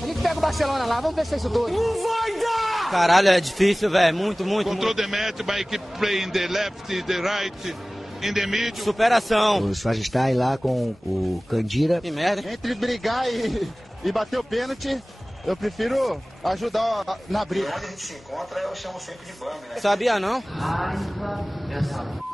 A gente pega o Barcelona lá, vamos ver se é isso tudo. Não vai dar! Caralho, é difícil, velho. Muito, muito. Control muito. the match by keep playing the left, the right, in the middle. Superação. O Schwarzenstein lá com o Candira. Que merda. Entre brigar e, e bater o pênalti, eu prefiro ajudar na briga. Onde a gente se encontra, eu chamo sempre de bang, né? Sabia não? Raiva dessa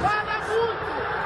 Fala muito!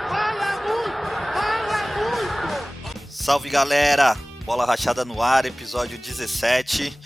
Fala muito! Fala muito! Salve galera! Bola Rachada no ar, episódio 17.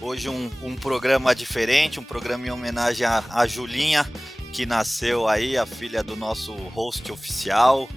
Hoje um, um programa diferente, um programa em homenagem à, à Julinha, que nasceu aí, a filha do nosso host oficial,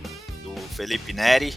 do Felipe Neri.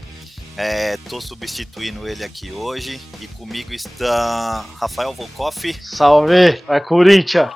É, tô substituindo ele aqui hoje e comigo está Rafael Volkoff. Salve, é Corinthians.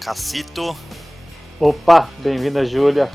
Cacito. Opa, bem-vinda, Júlia.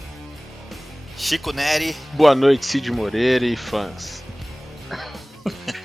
Chico Neri. Boa noite, Cid Moreira e fãs.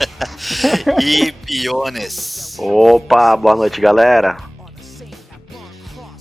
e Piones. Opa, boa noite, galera.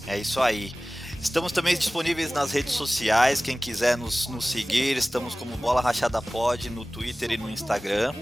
É isso aí. Estamos também disponíveis nas redes sociais. Quem quiser nos, nos, seguir, estamos como Bola Rachada Pod no Twitter e no Instagram.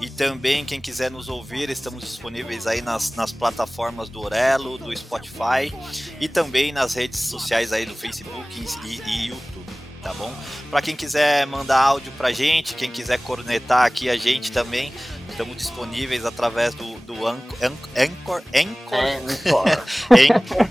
E também, quem quiser nos ouvir, estamos disponíveis aí nas, nas plataformas do Orelo, do Spotify e também nas redes sociais aí do Facebook e, e YouTube. Tá bom? Para quem quiser mandar áudio pra gente, quem quiser cornetar aqui a gente também, estamos disponíveis através do, do Anchor. Anchor, Anchor. Anchor.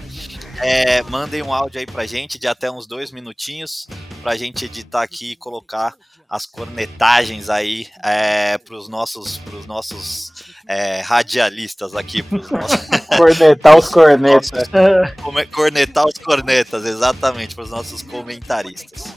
É, mandem um áudio aí pra gente de até uns dois minutinhos pra gente editar aqui e colocar as cornetagens aí é, pros nossos, pros nossos é, radialistas aqui. Pros nossos, Cornetar os cornetas. cornetar os cornetas, exatamente, pros nossos comentaristas.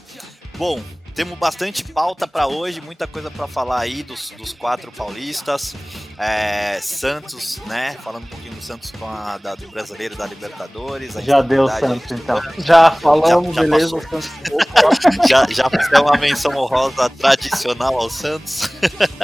Bom, temos bastante pauta para hoje, muita coisa para falar aí dos, dos quatro paulistas. É, Santos, né? Falando um pouquinho do Santos com a da, do brasileiro da Libertadores. Já deu Santos, então. Já falamos, já, já beleza. Santos. já, já foi uma menção honrosa tradicional ao Santos.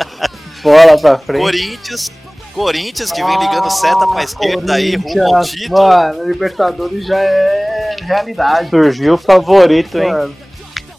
Bola pra frente. Corinthians. Corinthians que vem ligando seta pra esquerda aí, rumo ao título. Mano, Libertadores já é realidade. Surgiu o favorito, hein? Mano.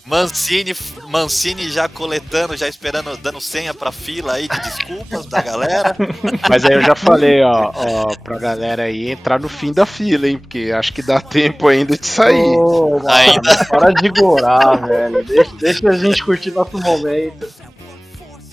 Mancini, Mancini já coletando, já esperando, dando senha pra fila aí de desculpas da galera. Mas aí eu já falei, ó, ó, pra galera aí entrar no fim da fila, hein? Porque acho que dá tempo ainda de sair. Oh, mano, ainda. Para de gorar, velho. Deixa, deixa a gente curtir nosso momento.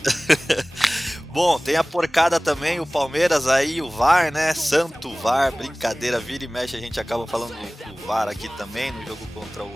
Bom, tem a porcada também, o Palmeiras aí, o VAR, né? Santo VAR, brincadeira, vira e mexe, a gente acaba falando do, do VAR aqui também, no jogo contra o,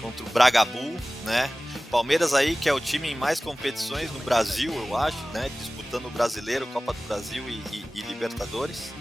contra o Bragabu, né? Palmeiras aí, que é o time em mais competições no Brasil, eu acho, né? Disputando o Brasileiro, Copa do Brasil e, e, e Libertadores.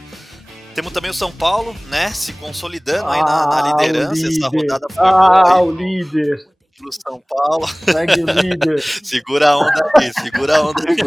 Temos também o São Paulo, né? Se consolidando aí na, na liderança. Essa rodada foi ah, boa. o líder. Pro São Paulo. Segue o líder. segura a onda aqui, segura a onda aqui.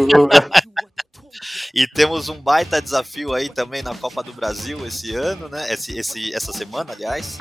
E temos um baita desafio aí também na Copa do Brasil esse ano, né? Esse, esse, essa semana, aliás.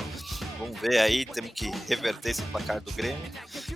Vamos ver aí, temos que reverter esse placar do Grêmio.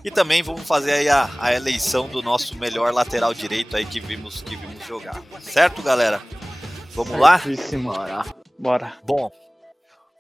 E também vamos fazer aí a, a eleição do nosso melhor lateral direito aí que vimos, que vimos jogar. Certo, galera? Vamos lá? Bora. Bora. Bom,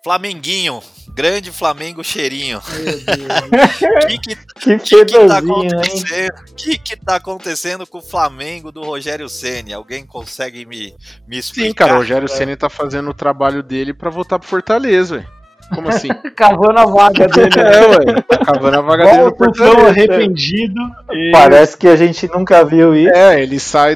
Flamenguinho, grande Flamengo cheirinho. O que, que, que, que, que, tá acontecendo? que, que tá acontecendo com o Flamengo do Rogério Ceni? Alguém consegue me, me explicar? Sim, cara, o Rogério Ceni tá fazendo o trabalho dele para voltar pro Fortaleza, velho. Como assim? cavando a vaga dele. É, ué. Tá cavando a vaga dele no Fortaleza. arrependido. E... Parece que a gente nunca viu isso. É, ele sai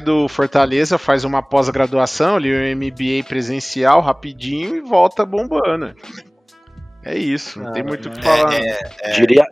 do Fortaleza, faz uma pós-graduação, ali um MBA presencial rapidinho e volta bombando. É isso, não ah, tem muito o que falar. É, é, é... Diria,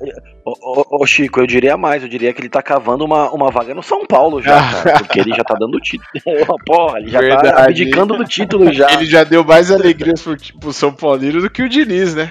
ô, ô, Chico, eu diria mais, eu diria que ele tá cavando uma, uma vaga no São Paulo já, cara, porque ele já tá dando o título. Porra, ele já Verdade. tá abdicando do título já. Ele já deu mais alegrias pro, pro São Paulino do que o Diniz, né?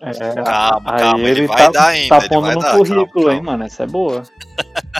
É, calma, calma, ele, ele vai tá, dar ainda. Tá pondo no dar, currículo, calma, hein, mano, essa é boa.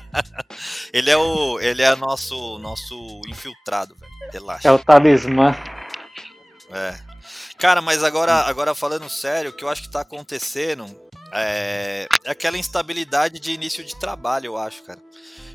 ele é o, ele é nosso, nosso infiltrado, velho, relaxa. É o talismã. É. Cara, mas agora, agora falando sério, o que eu acho que tá acontecendo é, é aquela instabilidade de início de trabalho, eu acho, cara.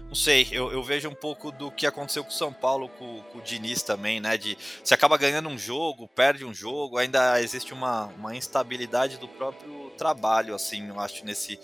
Não sei, eu, eu vejo um pouco do que aconteceu com o São Paulo, com, com, o Diniz também, né? De você acaba ganhando um jogo, perde um jogo, ainda existe uma, uma instabilidade do próprio trabalho, assim, eu acho, nesse,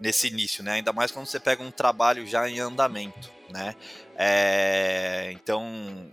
nesse início, né? Ainda mais quando você pega um trabalho já em andamento né? É, então,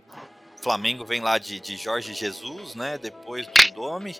Flamengo vem lá de, de Jorge Jesus, né? Depois do Domi.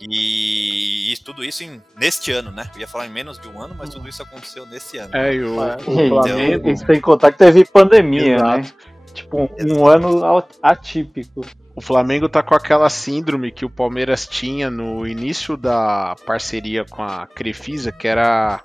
E, e tudo isso em, neste ano, né? Eu ia falar em menos de um ano, mas tudo isso aconteceu nesse ano. É, e o, É, o Flamengo, Flamengo. Isso tem que contar que teve pandemia, né? Exato. Tipo, um, um ano atípico. O Flamengo tá com aquela síndrome que o Palmeiras tinha no início da parceria com a Crefisa, que era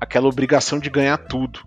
aquela obrigação de ganhar tudo.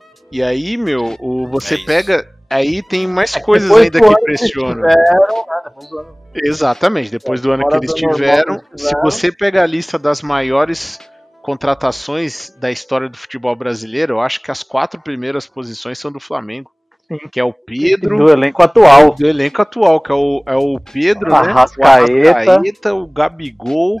E aí, meu, o, você É isso. pega. Aí tem mais coisas Depois ainda que pressionam. tiveram, né? Depois do ano- Exatamente, depois do ano que Fora eles tiveram. que eles Se tiveram. você pega a lista das maiores contratações da história do futebol brasileiro, eu acho que as quatro primeiras posições são do Flamengo. Sim. Que é o Pedro, Do elenco atual. do elenco atual, que é o, é o Pedro, né? Arrascaeta. o Arrascaeta, o Gabigol,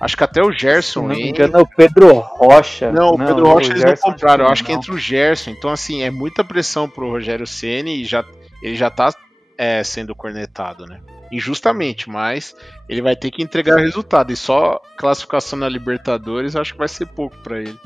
acho que até o Se Gerson. não me engano, é o Pedro Rocha. Não, o Pedro Rocha eles não Gerson compraram, eu não. acho que entra o Gerson. Então, assim, é muita pressão pro Rogério Ceni e já, ele já tá é, sendo cornetado, né? Injustamente, mas ele vai ter que entregar resultado. E só classificação na Libertadores acho que vai ser pouco pra ele.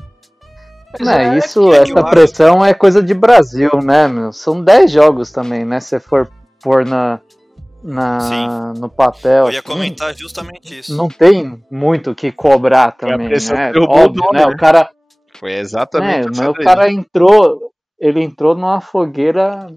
Não, é isso, que essa eu acho- pressão é coisa de Brasil, né, meu? São 10 jogos também, né? Se for pôr na, na, Sim. no papel. Eu ia assim, comentar justamente isso. Não tem muito o que cobrar também, pressão né? o Óbvio, dono, né? né? O cara, Foi né, exatamente essa o cara entrou, ele entrou numa fogueira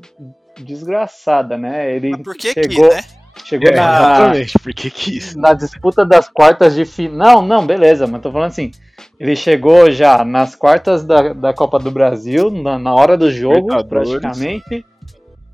desgraçada, né? Ele Mas por que chegou, que, né? Chegou É, na, exatamente, porque quis. na disputa das quartas de final. Não, não, beleza, mas tô falando assim. Ele chegou já nas quartas da, da Copa do Brasil, na, na hora do jogo, praticamente.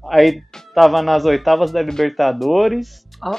Aí tava nas oitavas da Libertadores Ah,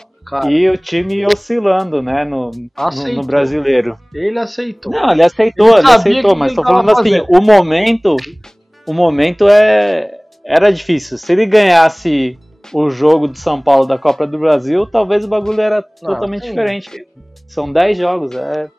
e o time oscilando, né, no, no, no brasileiro. ele aceitou. Não, ele aceitou, Ele ele, aceitou, mas tô falando assim, fazendo. o momento, o momento é era difícil. Se ele ganhasse o jogo de São Paulo da Copa do Brasil, talvez o bagulho era Não, totalmente sim. diferente. São 10 jogos, é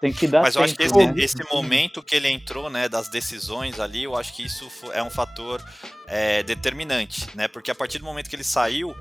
tem que dar Mas eu acho que esse, né? esse momento que ele entrou, né, das decisões ali, eu acho que isso é um fator é, determinante, né? Porque a partir do momento que ele saiu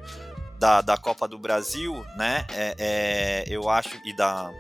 da, da Copa do Brasil, né, é, é, eu acho, e da,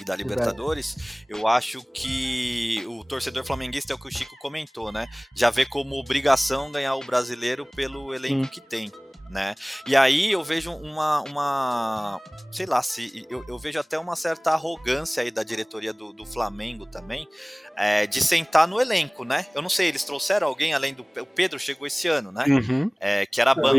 e da Libertadores, eu acho que o torcedor flamenguista é o que o Chico comentou, né? Já vê como obrigação ganhar o brasileiro pelo elenco Sim. que tem. Né? E aí eu vejo uma, uma sei lá, se eu, eu vejo até uma certa arrogância aí da diretoria do, do Flamengo também, é, de sentar no elenco, né? Eu não sei, eles trouxeram alguém além do o Pedro chegou esse ano, né? Uhum. É, que era O banco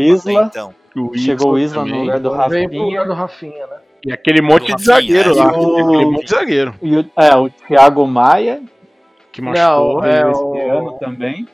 Isla. até então. O Chegou o Isla também. no lugar do Veio pro lugar Rafinha. do Rafinha, né? E aquele monte de zagueiro é. lá. Aquele monte de zagueiro E o, é, o Thiago Maia, que machucou. Não, é esse o- ano também.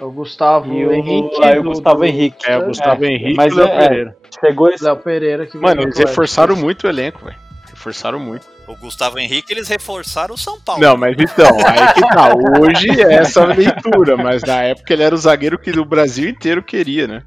O Gustavo E o, Henrique. aí o do- Gustavo do- Henrique. É, o Gustavo Henrique mas e o Léo é, Pereira. Chegou esse Léo Pereira que Mano, eles reforçaram muito o elenco, velho. Reforçaram muito. O Gustavo Henrique eles reforçaram o São Paulo. Não, mas então, aí que tá. Hoje é essa leitura, mas na época ele era o zagueiro que o Brasil inteiro queria, né?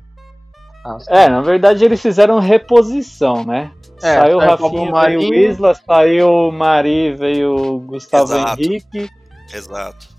É, na verdade eles fizeram reposição, né? É, saiu Rafinha, Pablo veio o Marinho. Isla, saiu o Mari, veio o Gustavo Exato. Henrique. Exato.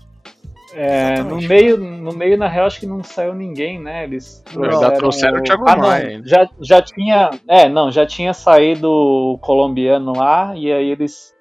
É, no, meio, no meio, na real, acho que não saiu ninguém, né? Eles Ainda trouxeram o Thiago ah, não, Maia ainda. já, já tinha. É, não, já tinha saído o colombiano lá, e aí eles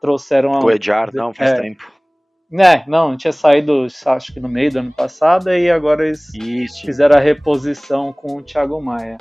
trouxeram a. O Edjar, não, faz É. tempo. É, não, tinha saído, acho que no meio do ano passado, e agora eles Isso. fizeram a reposição com o Thiago Maia.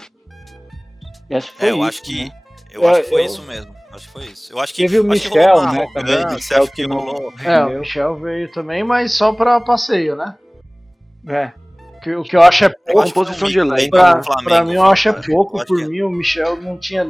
Acho que foi É, eu isso, acho que né? eu Eu- acho que foi eu- isso mesmo. Acho que foi isso. Eu acho que Teve o Michel, rolou né, também, Michel que que não- rolou. É, o? Michel veio também, mas só pra passeio, né? É. Que- O que eu acho é pouco. Composição de elenco. do Pra, Flamengo, pra mim, eu viu, acho é pouco. Por é. mim, o Michel não tinha.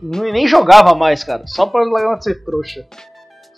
nem jogava mais, cara. Só pra legal ser trouxa.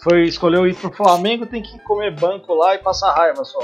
Foi, escolheu ir pro Flamengo, tem que comer banco lá e passar raiva só.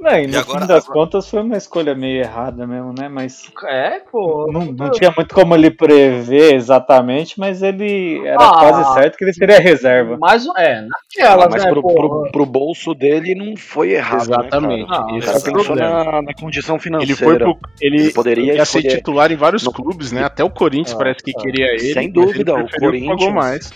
Não, e no E agora- fim das agora- contas foi uma escolha meio errada mesmo, né? Mas É, pô. não, não tinha muito como ele prever exatamente, mas ele era Ah. quase certo que ele seria reserva. Mas é, naquelas, mas né, pro, pro, pro bolso dele não foi errado. Exatamente. Né, cara? Esse cara é pensou na, na condição Ele financeira. foi pro. Ele, Ele poderia ia ser titular em vários No- clubes, né? Até o Corinthians Ah, parece que ah. queria ele. Sem dúvida, ele o Corinthians. pagou mais.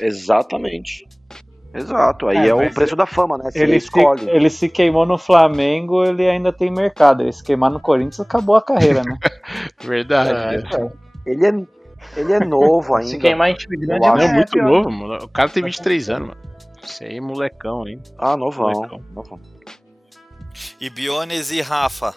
Exatamente. Exato. Aí É, é, o preço da fama, né? Você Ele se, escolhe. ele se queimou no Flamengo, ele ainda tem mercado. Ele se queimar no Corinthians, acabou a carreira, né? Verdade. É, né? cara. Ele é, ele é novo ainda. Se queimar em time grande, Eu Não, é muito novo, mano. O cara tem 23 anos, mano. Isso aí é molecão, hein? Ah, novão. Molecão. novão. E Biones e Rafa.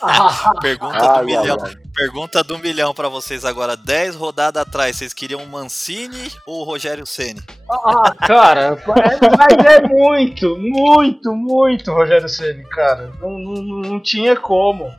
Ah, pergunta do milhão. ai, ai. Pergunta do milhão pra vocês agora. 10 rodadas atrás, vocês queriam o Mancini ou o Rogério Ceni? Ah, cara, mas é muito, muito, muito Rogério Ceni, cara. Não, não, não tinha como.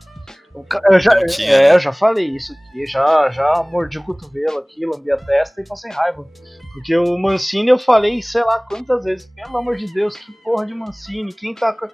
O Eu já, tinha, é, né? eu já falei isso aqui, já, já mordi o cotovelo aqui, lambi a testa e passei raiva. Porque o Mancini eu falei, sei lá quantas vezes, pelo amor de Deus, que porra de Mancini? Quem tá, com-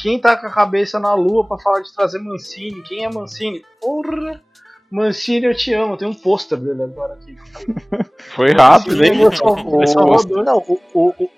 quem tá com a cabeça na lua pra falar de trazer Mancini? Quem é Mancini? Porra! Mancini, eu te amo, tem um pôster dele agora aqui. Foi rápido, hein? Rodou. Não, o, o, o,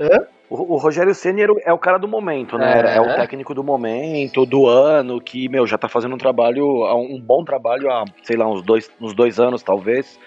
Hã? O- o Rogério Ceni é o cara do momento, né? É. É. o técnico do momento, do ano, que, meu, já tá fazendo um trabalho, um bom trabalho há, sei lá, uns dois, uns dois anos, talvez.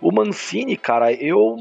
O Mancini, cara, eu.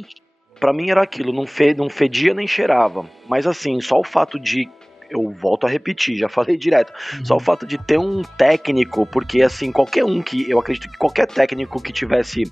Pra mim era aquilo, não, fe, não fedia nem cheirava. Mas assim, só o fato de. Eu volto a repetir, já falei direto. Só o fato de ter um técnico, porque assim, qualquer um que. Eu acredito que qualquer técnico que tivesse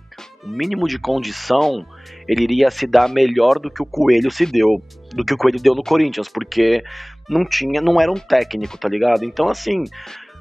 o mínimo de condição, ele iria se dar melhor do que o Coelho se deu. Do que o Coelho deu no Corinthians, porque não tinha, não era um técnico, tá ligado? Então, assim.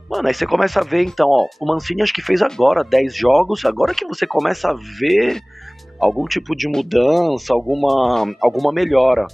Mano, aí você começa a ver, então, ó, o Mancini acho que fez agora 10 jogos, agora que você começa a ver algum tipo de mudança, alguma, alguma melhora.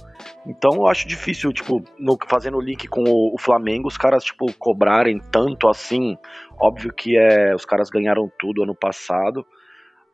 Então eu acho difícil, tipo, no, fazendo o link com o, o Flamengo, os caras, tipo, cobrarem tanto assim. Óbvio que é, os caras ganharam tudo ano passado,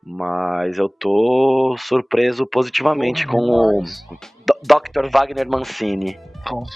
mas eu tô surpreso positivamente com o Dr. Wagner Mancini.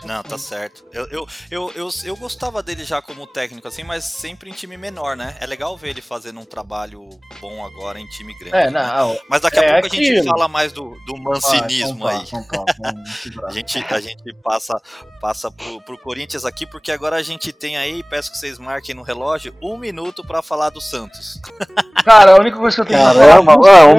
Não, tá certo. Eu, eu, eu, eu, eu gostava dele já como técnico, assim, mas sempre em time menor, né? É legal ver ele fazendo um trabalho bom agora em time grande. É, né? não. Mas daqui a é pouco a gente aquilo. fala mais do, do mancinismo aí. então tá, então tá. A gente, a gente passa, passa pro, pro Corinthians aqui, porque agora a gente tem aí, peço que vocês marquem no relógio, um minuto pra falar do Santos. Cara, a única coisa que eu tenho pra falar Caramba, um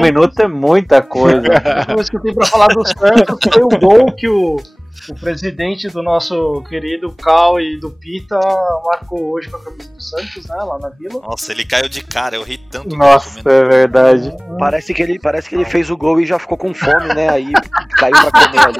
minuto é muita coisa. a única coisa que eu tenho pra falar do Santos foi o gol que o, o presidente do nosso querido Cal e do Pita marcou hoje com a camisa do Santos, né, lá na Vila. Nossa, ele caiu de cara, eu ri tanto. Nossa, é verdade. Parece que, ele, parece que ele fez o gol e já ficou com fome, né? Aí caiu pra comer ali.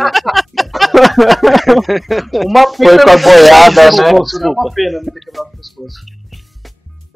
Uma Foi com a boiada, né? pescoço, né? Uma pena não ter quebrado o pescoço.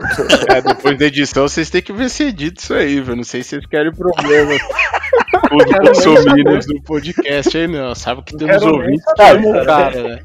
É, depois da edição vocês têm que ver se edita isso aí, velho. Não sei se vocês querem problema os Quero bolsominions do podcast aí, não. Sabe que temos Quero ouvintes que cara. cara, né?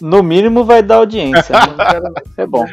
No mínimo vai dar audiência. né? É bom.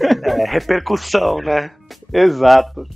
É, repercussão, né? Exato.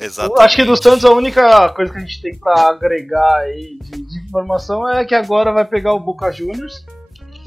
Exatamente. Acho que do Santos a única coisa que a gente tem pra agregar aí de, de informação é que agora vai pegar o Boca Juniors,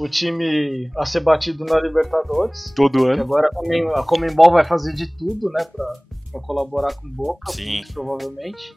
o time a ser batido na Libertadores. Todo ano. agora a Comembol vai fazer de tudo, né, pra, pra colaborar com o Boca, Sim. provavelmente.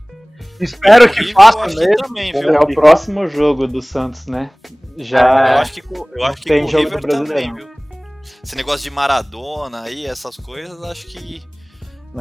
Espero que eu faça mesmo. também, viu? É o próximo jogo do Santos, né? Eu Já. acho que, eu acho que tem com o jogo River do Brasileirão. também, viu? Esse negócio de Maradona aí, essas coisas, acho que É.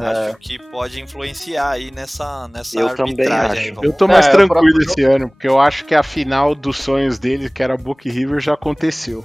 acho que pode influenciar aí nessa nessa Eu também acho. vamos- Eu tô mais É, tranquilo esse ano, porque eu acho que a final dos sonhos dele, que era Book River, já aconteceu.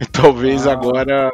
E talvez Ah. agora.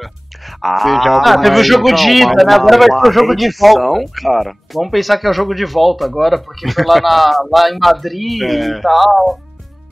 Ah, Ah, teve o jogo de ida, né? Agora vai ter o jogo de volta. Cara, Vamos pensar que é o jogo de volta agora, porque foi lá, na- lá em Madrid É. e tal.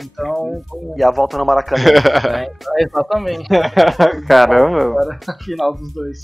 Então, vamos- e a volta no Maracanã. é, exatamente. Caramba. Agora a final dos dois.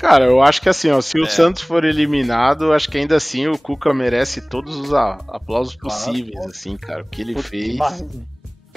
Cara, eu acho que assim, ó, se o É. Santos for eliminado, acho que ainda assim o Cuca merece todos os aplausos possíveis, assim, cara. O que ele fez. Demais, né?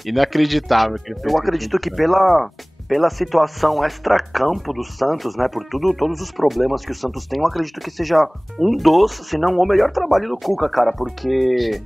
Inacreditável. que ele fez Eu acredito que pela, pela situação extra-campo do Santos, né? Por tudo, todos os problemas que o Santos tem, eu acredito que seja um dos, se não o melhor trabalho do Cuca, cara, porque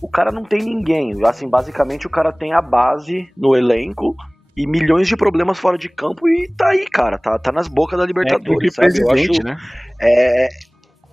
o cara não tem ninguém. Assim, basicamente o cara tem a base no elenco e milhões de problemas fora de campo e tá aí, cara. Tá, tá nas bocas da Técnico e Libertadores, sabe? Eu presidente, acho, né? é,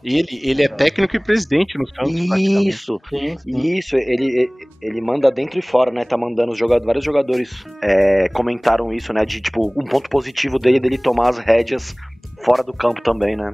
Ele, ele é técnico e presidente no Santos. isso, Sim, sim. Isso, ele, ele manda dentro e fora, né? Tá mandando os jogadores. Vários jogadores é, comentaram isso, né? De tipo, um ponto positivo dele dele tomar as rédeas fora do campo também, né?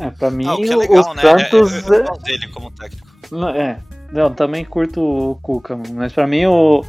É, pra mim, Ah, o que é o legal, né? Santos. É, eu, eu é- gosto dele como técnico. Não, é. Não, também curto o Cuca. Mas pra mim o,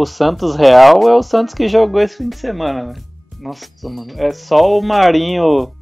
o Santos real é o Santos que jogou esse fim de semana, velho. Nossa, mano. É só o Marinho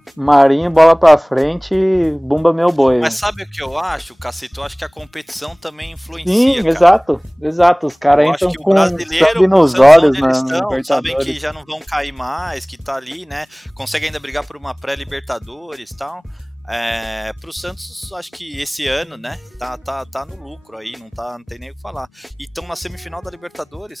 Marinho, bola pra frente, bumba meu boi. Mas sabe o que eu acho, Cacito? Eu acho que a competição também influencia. Sim, cara. exato, exato. Os caras entram com sangue nos olhos estão, sabem que já não vão cair mais, que tá ali, né? Consegue ainda brigar por uma pré-Libertadores e tal. É, pro Santos, acho que esse ano, né? Tá, tá, tá no lucro aí, não, tá, não tem nem o que falar. E estão na semifinal da Libertadores,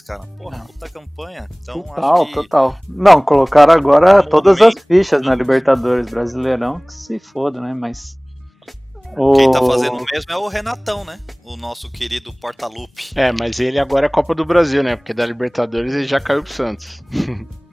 cara. Porra, puta campanha. Então, Total, acho que total. Não, colocaram agora No todas as momento- fichas na Libertadores Brasileirão, que se foda, né? Mas. O... quem tá fazendo o mesmo é o Renatão, né? O nosso querido Portalupe. É, mas ele agora é Copa do Brasil, né? Porque da Libertadores ele já caiu pro Santos.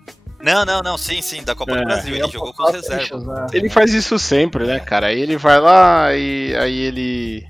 Não, não, não, sim, sim, da Copa É. do Brasil. Ele jogou com os reservas. né? Ele faz isso sempre, né, cara? Aí ele vai lá e aí ele.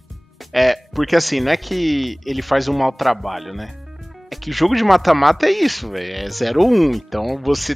É, porque assim, não é que ele faz um mau trabalho, né? É que jogo de mata-mata é isso, velho. É 0-1. Então você,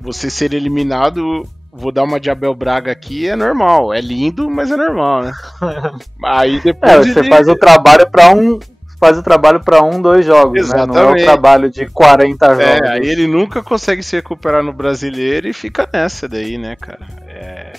você ser eliminado, vou dar uma de Abel Braga aqui, é normal. É lindo, mas é normal, né? Aí depois. É, você ele- faz o trabalho pra um. Faz o trabalho pra um, dois jogos, né? Não é o Exatamente. trabalho de 40 jogos. É, aí ele nunca consegue se recuperar no brasileiro e fica nessa daí, né, cara? É.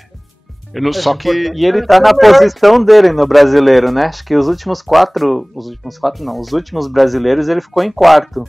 Eu não, só que. E ele tá na posição dele no brasileiro, né? Acho que os últimos quatro. Os últimos quatro não, os últimos brasileiros ele ficou em quarto.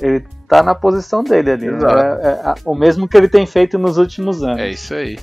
Ele tá na posição dele ali. Exato. É, é o mesmo que ele tem feito nos últimos anos. É isso aí.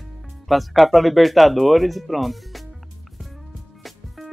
Classificar pra Libertadores e pronto.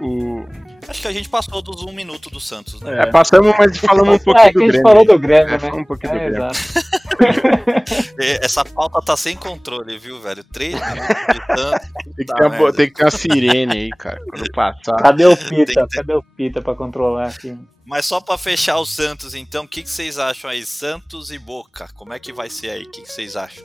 O... Acho que a gente passou dos um minuto do Santos, né? É, passamos, mas falamos um pouquinho É, do a gente Grêmio. falou do Grêmio, É, né? falamos um pouquinho do É, Grêmio. exato. É, Essa pauta tá sem controle, viu, velho? Três minutos de Santos. Tem que, ter tem que ter uma sirene aí, cara, quando passar. Cadê o Pita? Cadê o Pita pra controlar aqui? Mas só pra fechar o Santos, então, o que, que vocês acham aí? Santos e Boca, como é que vai ser aí? O que, que vocês acham?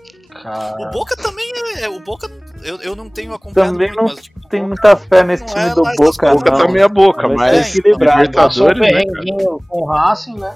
O Boca também é. O Boca, eu, eu não tenho acompanhado Também muito, não mas tipo, tem muita fé nesse não time é do Boca, não. Boca tá meia boca, Vai mas ser equilibrado. Passou um Libertadores, né, com o Racing, né?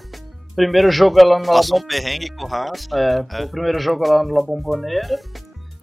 Primeiro jogo é lá no La passou um Bom- perrengue com o Haas. é, É. O primeiro jogo é lá no La Bombonera.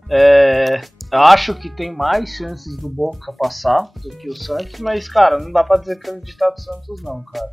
É, acho que tem mais chances do Boca passar do que o Santos, mas, cara, não dá pra dizer que é ditado do Santos, não, cara.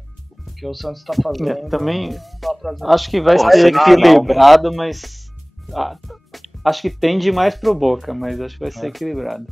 Que o Santos tá fazendo. É, também não dá pra dizer. Acho que vai Porra, ser lá, equilibrado, mas. ah, acho que tende mais pro Boca, mas acho que vai ser É. equilibrado.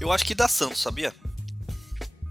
Eu acho que dá Santos, sabia?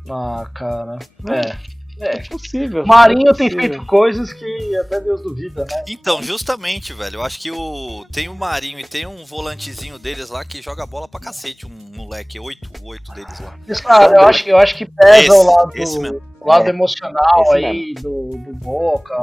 Ah, cara. É. É. É possível. O Marinho é tem possível. feito coisas que até Deus duvida, né? Então, justamente, velho, eu acho que o tem o Marinho e tem um volantezinho deles lá que joga bola pra cacete, um moleque, oito, oito deles lá. Cara, eu acho, eu acho que pesa Esse, o lado, esse mesmo. o lado É, emocional esse aí do, do Boca,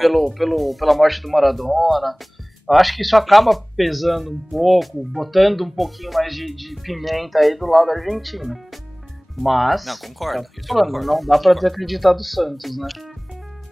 pelo, pelo, pela morte do Maradona. Eu acho que isso acaba pesando um pouco, botando um pouquinho mais de, de pimenta aí do lado argentino. Mas, Não, concordo. eu tô isso eu falando, concordo, não dá pra concordo. desacreditar do Santos, né?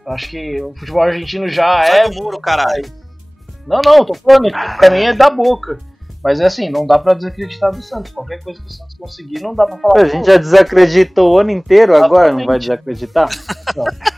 Eu acho que o futebol argentino já Sai é. do muro, caralho. Não, não, tô falando, pra mim é da boca. Mas é assim, não dá pra desacreditar do Santos. Qualquer coisa que o Santos conseguir, não dá pra falar. A gente já desacreditou o ano inteiro, agora não vai Exatamente. desacreditar?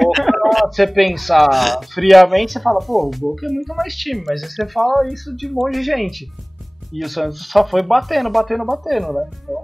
Boca, você pensar friamente, você fala, pô, o Boca é muito mais time, mas aí você fala isso de um monte de gente. E o Santos só foi batendo, batendo, batendo, né? Então.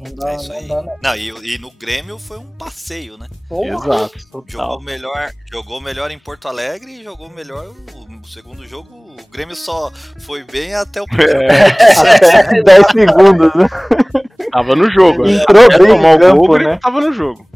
Não dá, É isso não aí. dá, não. Não, e, e no Grêmio foi um passeio, né? Porra. Exato. Jogou Total. melhor, jogou melhor em Porto Alegre e jogou melhor o, o segundo jogo. O Grêmio só foi bem até o primeiro. Até 10 segundos, né? Tava no jogo. né? Entrou Até bem tomar o gol, campo, o Grêmio né? tava no jogo.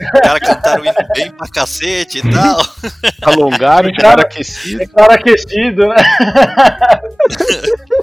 Os caras cantaram indo bem pra cacete e tal. Alongaram, tiveram aquecido. É claro aquecido, né?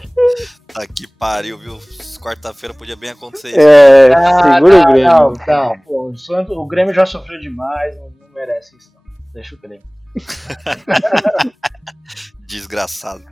Tá que pariu, viu? Quarta-feira podia bem acontecer isso. É, Ah, segura não, o Grêmio. Não, não, pô, o, Santos, o Grêmio já sofreu demais, não, não merece isso, não. Deixa o Grêmio. Desgraçado.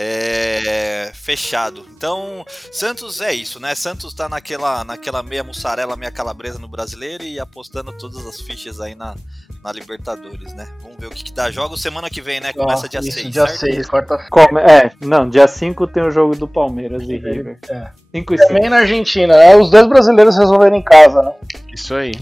É, fechado. Então, Santos é isso, né? Santos tá naquela, naquela meia mussarela, meia calabresa no brasileiro e apostando todas as fichas aí na, na Libertadores, né? Vamos ver o que, que dá. Jogo semana que vem, né? Começa dia isso, 6. Dia certo? 6, quarta-feira. Come- É, não, dia 5 tem o jogo do Palmeiras e River. É. 5 e 6. Também na Argentina, é os dois brasileiros resolveram em casa, né? Isso aí.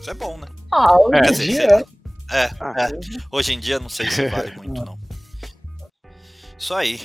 Isso é bom, né? Ah, hoje É, em sim, dia, É, é. Hoje em dia não sei se vale muito, não. Isso aí.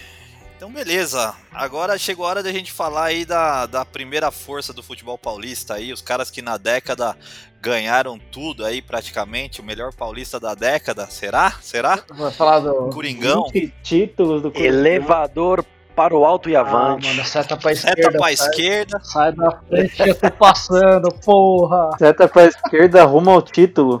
Então, beleza. Agora chegou a hora da gente falar aí da, da primeira força do futebol paulista aí, os caras que na década ganharam tudo aí praticamente, o melhor paulista da década, será? Será? Vai falar do Coringão. 20 títulos do Corinthians. Elevador para o alto e Ah, avante. mano, seta pra Seta esquerda. pra sai, esquerda. sai da frente que eu tô passando, porra. Seta pra esquerda rumo ao título.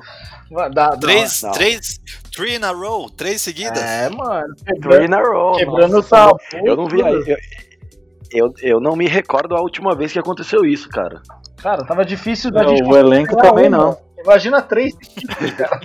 Vai dar- Três, não. três, three in a row, três seguidas. É, mano. Three in a row. quebrando o tabu. Eu não vi. Eu, eu, eu não me recordo a última vez que aconteceu isso, cara. Cara, tava difícil da gente o elenco também uma. não. Imagina três cara.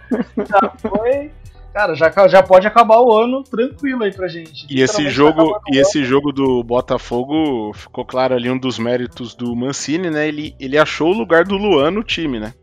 já foi. Cara, já, já pode acabar o ano tranquilo aí pra gente. E esse jogo, e esse jogo do Botafogo ficou claro ali um dos méritos do Mancini, né? Ele, ele achou o lugar do Luan no time, né?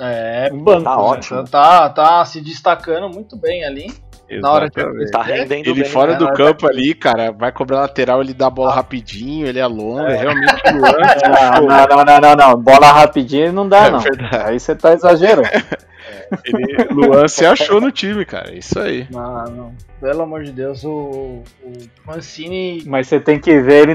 É, Um banco. Tá né? ótimo. tá, tá se destacando muito bem ali. Na hora que Exatamente. Tá rendendo Ele bem. fora né? do né? campo ali, cara, vai cobrar lateral, ele dá a bola rapidinho, ele alonga, É. realmente o Luan Ah, achou, não, não, não, não, não. Bola rapidinho não dá, É não. verdade. Aí você tá exagerando. ele, Luan se achou no time, cara, é isso aí. Não, não. Pelo amor de Deus, o, o Mancini. Mas você tem que ver ele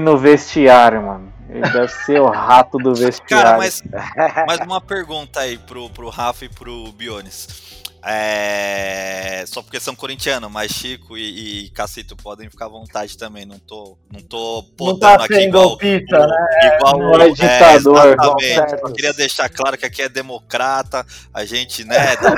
no vestiário, mano. Ele deve ser o rato do vestiário. Cara, mas, mas uma pergunta aí pro, pro Rafa e pro Bionis. É, só porque são corintianos, mas Chico e, e Cacito podem ficar à vontade também. Não tô, não tô Não podando tá aqui igual, pita, né? igual não é ditador. exatamente. Só queria deixar claro que aqui é democrata, a gente, né, dá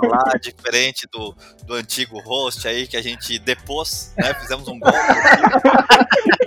falar, diferente do, do antigo host aí, que a gente depôs, né, fizemos um golpe.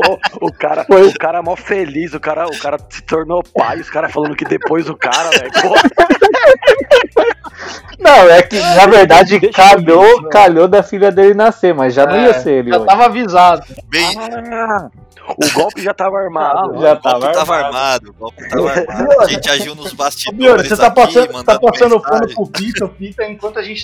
O, o cara, Foi. o cara é mó feliz, o cara, o cara se tornou pai, os caras falando que depois o cara, velho. Não, é que na verdade Deixa calhou, isso, né? calhou da filha dele nascer, mas já não ia É, ser ele Já hoje. tava avisado. Bem, Ah, o golpe já tava armado. Já o golpe tava tava armado. armado, o golpe tava armado. A gente agiu nos Ô, bastidores Bione, você tá aqui, passando, tá passando pano mensagem. pro Pita. O Pita, enquanto a gente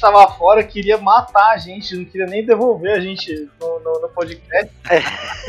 tava fora, queria matar a gente, não queria nem devolver a gente no, no, no podcast.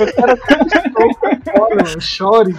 O cara fora, mano, chore.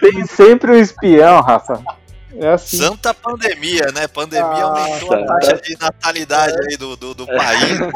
Tem sempre um espião, Rafa. É assim. Santa pandemia, né? Pandemia aumentou a taxa de natalidade aí do, do, do país, né?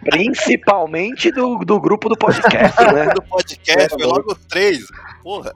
Principalmente do, do grupo do podcast, né? Do podcast, foi logo três. Porra.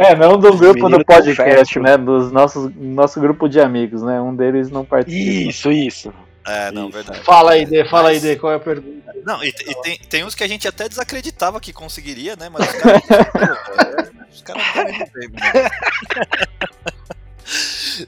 É, não do grupo do podcast, né? Dos nossos nosso grupo de amigos, né? Um deles não participa. Isso, isso. É, não, Isso. verdade. Fala aí, Dê, fala aí, Dê, qual é a pergunta? Não, e, e tem, tem uns que a gente até desacreditava que conseguiria, né? Mas os caras. Pô, os caras estão indo bem, né?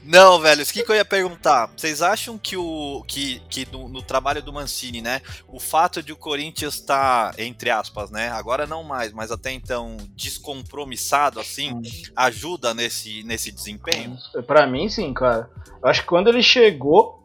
Não, velho, o que, que eu ia perguntar? Vocês acham que o que, que no, no trabalho do Mancini, né, o fato de o Corinthians estar, entre aspas, né, agora não mais, mas até então descompromissado assim, ajuda nesse, nesse desempenho? Pra mim, sim, cara. Eu acho que quando ele chegou,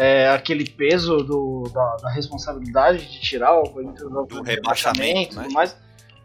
é, aquele peso do, da, da responsabilidade de tirar o Corinthians do, Do rebaixamento, e né? tudo mais,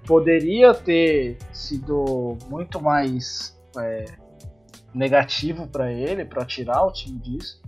poderia ter sido muito mais é, negativo pra ele, pra tirar o time disso.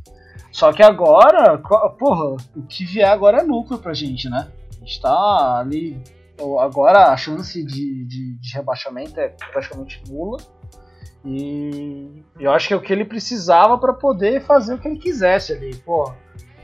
Só que agora, porra, o que vier agora é lucro pra gente, né? A gente tá ali. Agora a chance de, de, de rebaixamento é praticamente nula. E eu acho que é o que ele precisava pra poder fazer o que ele quisesse ali. Pô,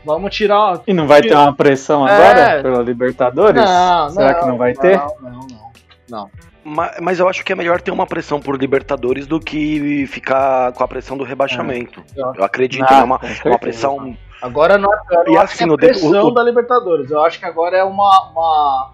vamos tirar. E não vai ter uma pressão É. agora pela Libertadores? Não, Será que não vai ter? Não, não, não. não. Ma- Mas eu acho que é melhor ter uma pressão por Libertadores do que ficar com a pressão do rebaixamento. É. Eu acredito, Ah, é uma, uma pressão. Agora não é, eu não E acho assim, que é pressão o- o- da Libertadores. Eu acho que agora é uma, uma,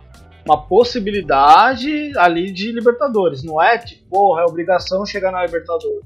uma possibilidade ali de Libertadores. Não é tipo, porra, é obrigação chegar na Libertadores.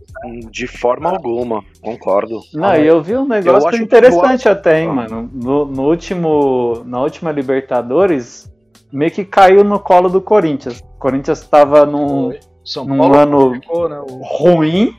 De forma alguma, concordo. Não, e eu vi um negócio interessante até, hein, mano. No, no último, na última Libertadores, meio que caiu no colo do Corinthians. O Corinthians estava num, São num Paulo ano ficou, né? O... ruim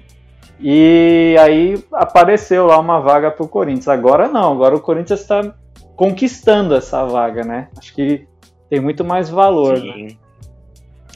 e aí apareceu lá uma vaga pro Corinthians. Agora não, agora o Corinthians está conquistando essa vaga, né? Acho que tem muito mais valor. né? Sim.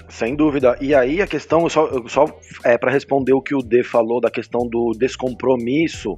Sem dúvida. E aí a questão, só, só é para responder o que o D falou da questão do descompromisso,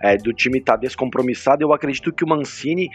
é, do time estar descompromissado, eu acredito que o Mancini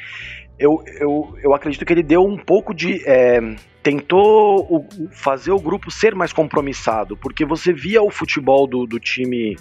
eu, eu, eu acredito que ele deu um pouco de. É, tentou o- fazer o grupo ser mais compromissado, porque você via o futebol do, do time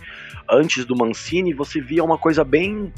antes do Mancini, você via uma coisa bem,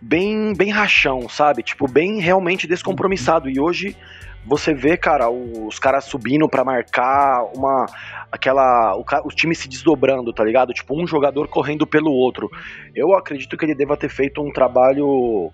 bem, bem rachão, sabe? Tipo, bem realmente descompromissado. E hoje você vê, cara, os caras subindo pra marcar uma aquela o, o time se desdobrando, tá ligado? Tipo, um jogador correndo pelo outro. Eu acredito que ele deva ter feito um trabalho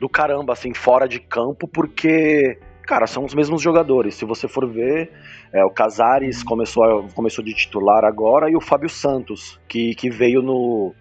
do caramba, assim, fora de campo, porque, cara, são os mesmos jogadores. Se você for ver, é, o Casares começou, começou de titular agora e o Fábio Santos, que, que veio no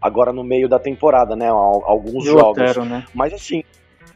agora no meio da temporada, né? al- Alguns E jogos. Otero, né? Mas assim,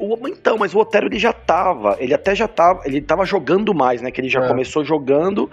o, então, mas o Otero ele já tava, ele até já tava, ele tava jogando mais, né? Que ele já É. começou jogando.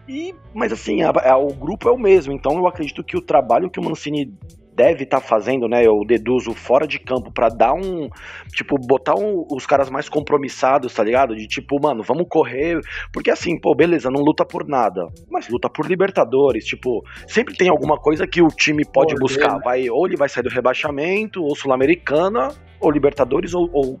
E, mas assim, a- a- o grupo é o mesmo, então eu acredito que o trabalho que o Mancini deve estar fazendo, né? Eu deduzo fora de campo pra dar um, tipo, botar um- os caras mais compromissados, tá ligado? De tipo, mano, vamos correr, porque assim, pô, beleza, não luta por nada, mas luta por Libertadores, tipo, sempre tem alguma coisa que o time pode buscar, né? vai ou ele vai sair do rebaixamento, ou Sul-Americana, ou Libertadores, ou, ou,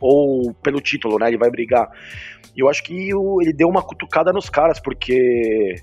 ou pelo título, né? Ele vai brigar. E eu acho que o- ele deu uma cutucada nos caras, porque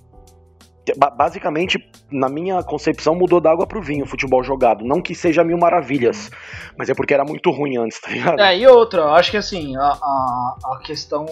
ba- basicamente, na minha concepção, mudou da água pro vinho o futebol jogado. Não que seja mil maravilhas, mas é porque era muito ruim antes, tá ligado? É, e outra, acho que assim, a, a, a questão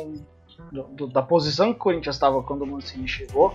do- do- da posição que o Corinthians estava quando o Mancini chegou,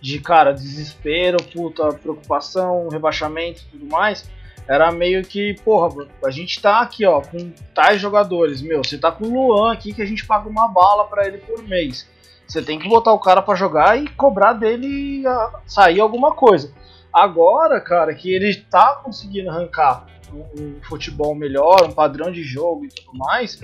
de cara, desespero, puta, preocupação, rebaixamento e tudo mais, era meio que, porra, a gente tá aqui, ó, com tais jogadores, meu, você tá com o Luan aqui que a gente paga uma bala pra ele por mês. Você tem que botar o cara pra jogar e cobrar dele ah, sair alguma coisa. Agora, cara, que ele tá conseguindo arrancar um, um futebol melhor, um padrão de jogo e tudo mais,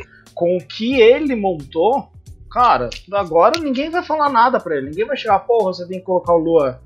com o que ele montou, cara, agora ninguém vai falar nada pra ele. Ninguém vai chegar, porra, você tem que colocar o Luan.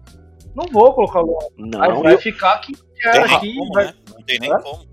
Não vou colocar o Luan. Não, Aí vai eu- ficar aqui, tem aqui, vai. né? Não tem nem como.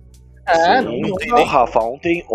É, Sim, não, não não tem vai. nem Rafa, ontem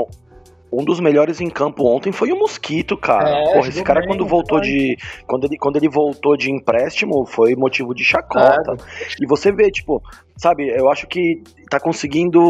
um dos melhores em campo ontem foi o Mosquito, cara. É, Porra, esse cara bem, quando voltou de quando ele quando ele voltou de empréstimo foi motivo de chacota. E você vê, tipo, sabe, eu acho que tá conseguindo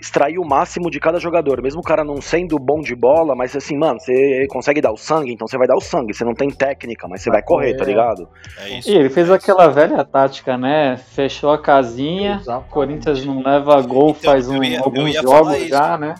extrair o máximo de cada jogador, mesmo o cara não sendo bom de bola, mas assim, mano, você consegue dar o sangue, então você vai dar o sangue. Você não tem técnica, mas você vai correr, tá É. ligado? É isso. E ele fez aquela velha tática, né? Fechou a casinha, Exatamente. Corinthians não leva gol Então, faz um- ia- alguns jogos isso. já, né?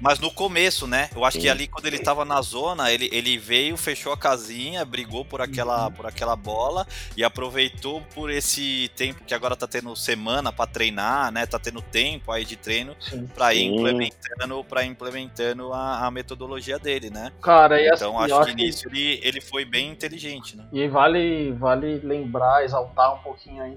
Mas no começo, né? Eu acho que Sim. ali quando ele tava na zona, ele, ele veio, fechou a casinha, brigou por aquela, Uhum. por aquela bola e aproveitou por esse tempo que agora tá tendo semana pra treinar, né? Tá tendo tempo aí de treino Sim. pra ir Sim. implementando, pra implementando a, a metodologia dele, né? Cara, e Então assim, acho, que nisso ele, ele foi bem inteligente, né? E vale, vale lembrar, exaltar um pouquinho aí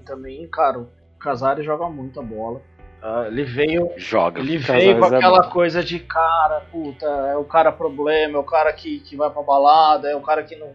também, cara, o Casares joga muita bola. Ah, ele veio, Joga. ele veio com é aquela bom. coisa de cara, puta, é o cara problema, é o cara que, que vai pra balada, é o cara que não,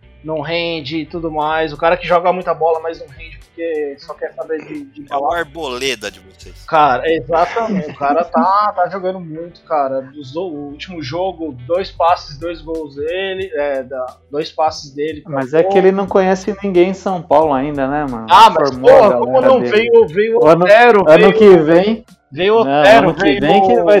não rende e tudo mais, o cara que joga muita bola, mas não rende porque só quer saber de, de É balada. arboleda de vocês. Cara, exatamente. O cara tá, tá jogando muito, cara. Dos- O último jogo, dois passes, dois gols dele. É, da- dois passes dele. Mas é gol. que ele não conhece ninguém em São Paulo ainda, né, mano? Ah, mas Formou porra, como não dele. veio, veio o Ano- Otero, Ano veio, que vem, veio o não, Otero, veio vem que ele vai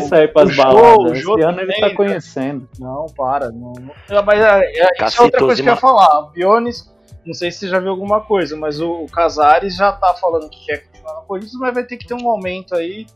sair pras o Jô, baladas. o Jô Esse ano ele tá cara. conhecendo. Não, para. Não, não- Mas é, é, isso é outra coisa que eu ia falar. O Bionis, não sei se você já viu alguma coisa, mas o, o Casares já tá falando que quer continuar no Corinthians, mas vai ter que ter um aumento aí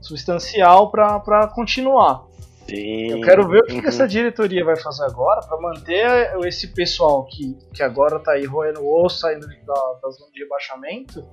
substancial pra, pra continuar. Sim. Eu quero ver o que, Uhum. que essa diretoria vai fazer agora pra manter esse pessoal que, que agora tá aí roendo o osso, saindo da, da zona de rebaixamento,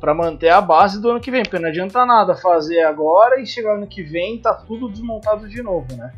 pra manter a base do ano que vem. Porque não adianta nada fazer agora e chegar ano que vem tá tudo desmontado de novo, né?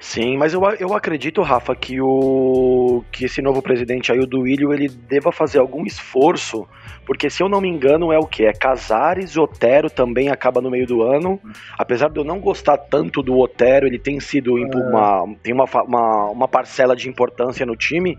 Sim, mas eu, eu acredito, Rafa, que o que esse novo presidente aí, o Duílio, ele deva fazer algum esforço, porque se eu não me engano é o que? É Casares, Otero também acaba no meio do ano. Apesar de eu não gostar tanto do Otero, ele tem sido impo- uma, tem uma, uma, uma parcela de importância no time.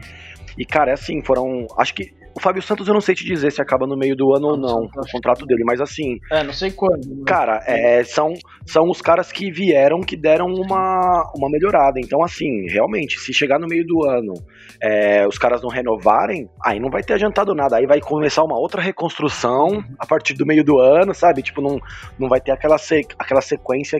E, cara, é assim, foram. Acho que. O Fábio Santos eu não sei te dizer se acaba no meio do ano ou não, o contrato dele, mas assim, É, não sei quando. Cara, é, são, são os caras que vieram, que deram uma, uma melhorada. Então, assim, realmente, se chegar no meio do ano, é, os caras não renovarem, aí não vai ter adiantado nada. Aí vai começar uma outra reconstrução a partir do meio do ano, sabe? Tipo, não, não vai ter aquela, se, aquela sequência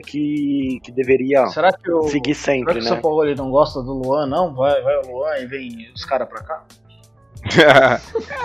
que, que deveria Será que o, seguir será sempre, que o né? São Paulo ele não gosta do Luan, não? Vai, vai o Luan e vem os caras pra cá?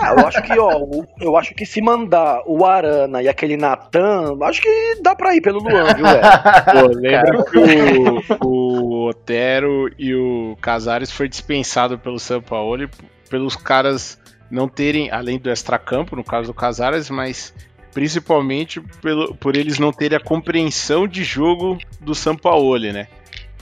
Ah, eu acho que, ó, eu acho que se mandar o Arana e aquele Natan, acho que dá pra ir pelo Luan, viu, velho? Pô, lembra que o, o Otero e o Casares foi dispensado pelo São Paulo pelos caras não terem, além do extracampo, no caso do Casares, mas principalmente pelo, por eles não terem a compreensão de jogo do São Paulo, né?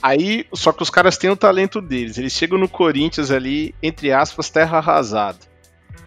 Aí, só que os caras têm o talento deles. Eles chegam no Corinthians ali, entre aspas, terra arrasada.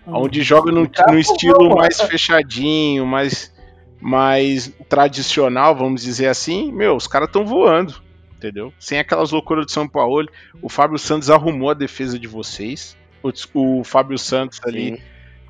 Onde joga no, no estilo mais fechadinho, mais, mais tradicional, vamos dizer assim. Meu, os caras estão voando, entendeu? Sem aquelas loucuras de São Paulo. O Fábio Santos arrumou a defesa de vocês. O, o Fábio Santos ali.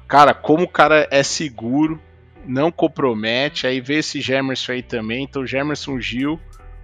Cara, como o cara é seguro, não compromete. Aí vê esse Gemerson aí também. Então, Gemerson Gil,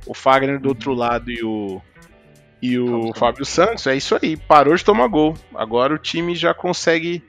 o Fagner do outro lado e o. E o Fábio Santos, é isso aí. Parou de tomar gol. Agora o time já consegue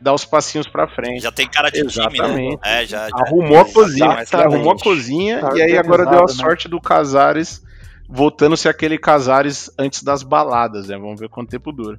dar os passinhos pra frente. Já tem cara de time, Exatamente. né? É, já, já. Arrumou a cozinha. Exatamente. Arrumou a cozinha Tá e aí agora deu a né? sorte do Casares voltando a ser aquele Casares antes das baladas, né? Vamos ver quanto tempo dura.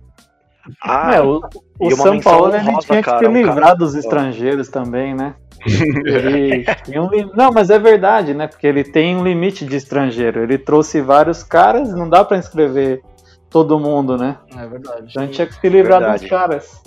Ah, É, o, o e São Paulo ele honrosa, tinha que cara, se um cara- dos estrangeiros também, né? Ele tinha um lim- Não, mas é verdade, né? Porque ele tem um limite de estrangeiro. Ele trouxe vários caras, não dá pra inscrever todo mundo, né? É verdade. Então tinha que se livrar dos caras.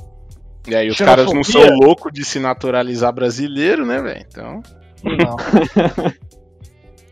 E aí os caras não são loucos de se naturalizar brasileiro, né, velho? Então. Não.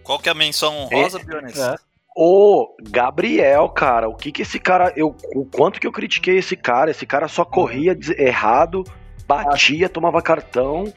Qual que é a menção honrosa, Bionis? É. Ô, Gabriel, cara, o que que esse cara. Eu, o quanto que eu critiquei esse cara? Esse cara só corria des- errado, batia, tomava cartão.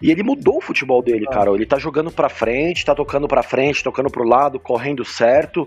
E ele mudou o futebol dele, cara. Ele tá jogando pra frente, tá tocando pra frente, tocando pro lado, correndo certo.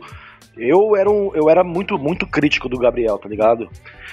Eu era, um, eu era muito, muito crítico do Gabriel, tá ligado?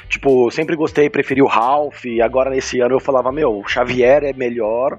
Tipo, sempre gostei, preferi o Ralph. E agora nesse ano eu falava, meu, o Xavier é melhor.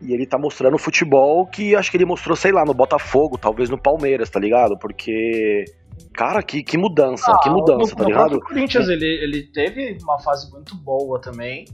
E ele tá mostrando futebol que acho que ele mostrou, sei lá, no Botafogo, talvez no Palmeiras, tá ligado? Porque, cara, que, que mudança, que mudança, no, tá ligado? próprio Corinthians ele, ele teve uma fase muito boa também.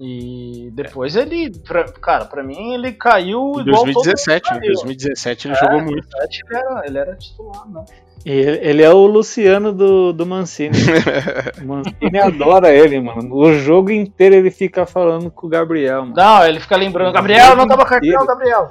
E depois ele, pra- cara, pra mim ele caiu Em igual 2017, todo em mundo caiu. 2017 ele É, jogou muito. 2017 Ele era, ele era titular, né? E ele, ele é o Luciano do, do Mancini. o Mancini adora ele, mano. O jogo inteiro ele fica falando com o Gabriel, mano. Não, ele fica lembrando, Gabriel, não tava cartão, Gabriel.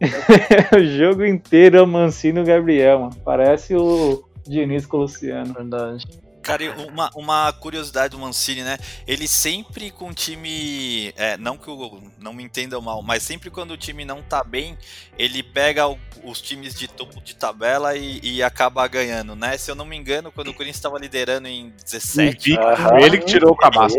o jogo inteiro é o Mancini e o Gabriel, mano. Parece o Diniz com o Luciano. Verdade. Cara, e uma, uma curiosidade do Mancini, né? Ele sempre com o time. É, não que o. Não me entendam mal, mas sempre quando o time não tá bem, ele pega o- os times de topo de tabela e, e acaba ganhando, né? Se eu não me engano, quando o Corinthians estava liderando em 17, Invicto, Aham. Foi ele que tirou o cabaço.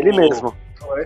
Ele mesmo.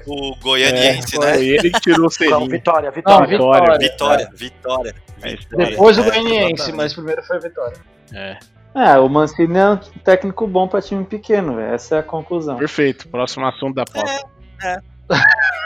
o Goianiense, né? Foi ele que tirou o Não, selinho. Vitória, Não, Vitória. Vitória. Vitória, vitória. É, vitória. Depois o É, Goianiense, exatamente. mas primeiro foi a Vitória. É, É, o Mancini é um técnico bom pra time pequeno, velho. Essa é a conclusão. perfeito. Próximo assunto da pauta.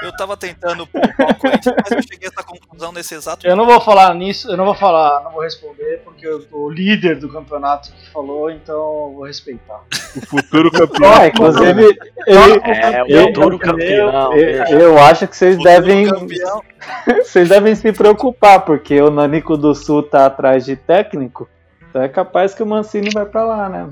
Eu tava tentando poupar o Corinthians, mas eu cheguei a essa conclusão nesse exato Eu não vou falar nisso, eu não vou falar, não vou responder, porque eu- o líder do campeonato que falou, então eu vou respeitar. O futuro campeão. É, inclusive, ele, É, o eu- futuro campeão. eu, eu acho que vocês devem, campeão. vocês devem se preocupar, porque o Nanico do Sul tá atrás de técnico. Então é capaz que o Mancini vai pra lá, né?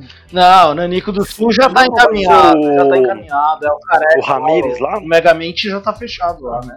Não, o Nanico do Sul já tá encaminhado, o- já tá encaminhado, é o careca. O Ramires lá? O Megamente já tá fechado lá, né?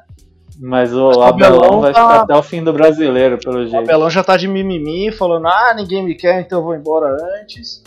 Mas o Mas o Abelão Abelão vai tá- ficar até o fim do brasileiro, pelo O jeito. Abelão já tá de mimimi, falando, ah, ninguém me quer, então eu vou embora antes.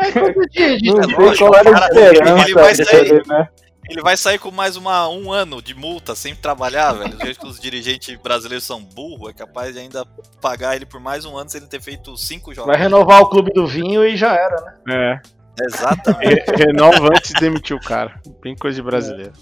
É coisa de, de Não sei qual era a esperança ele vai sair- né? Ele vai sair com mais uma, um ano de multa sem trabalhar, velho. Do jeito que os dirigentes brasileiros são burros, é capaz de ainda pagar ele por mais um ano se ele ter feito cinco jogos. Vai renovar o clube do vinho e já era, né? É. Exatamente. Re- Renova antes de demitir o cara. Bem coisa de brasileiro.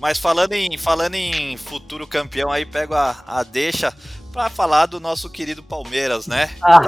Mas falando em, falando em futuro campeão, aí pego a, a deixa Pra falar do nosso querido Palmeiras, né? Ah,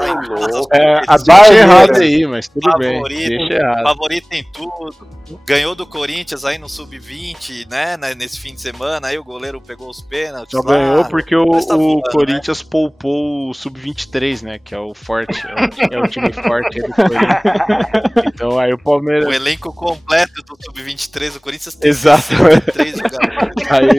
É, a competições. deixa errado aí, mas tudo bem. Favorito, errado. favorito em tudo. Ganhou do Corinthians aí no Sub-20, né? né, Nesse fim de semana. Aí o goleiro pegou os pênaltis. Só lá. ganhou porque o, tá o voando, né? Corinthians poupou o Sub-23, né? Que é o forte. É o, é o time forte aí do Corinthians. Então aí o Palmeiras. O elenco completo do Sub-23, o Corinthians tem Exatamente. três jogadores. Aí,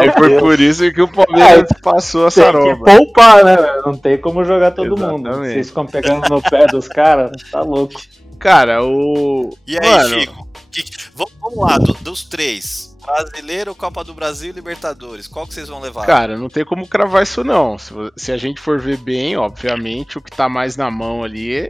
aí foi por isso que o Palmeiras passou a Tem que poupar, né? Não tem como jogar todo mundo. Exatamente. Vocês ficam pegando no pé dos caras, tá louco. Cara, o. E aí, Mano, Chico? que- vamos, lá, do- dos três. Brasileiro, Copa do Brasil e Libertadores. Qual que vocês vão levar? Cara, não tem como cravar isso não. Se, se a gente for ver bem, obviamente, o que tá mais na mão ali, é-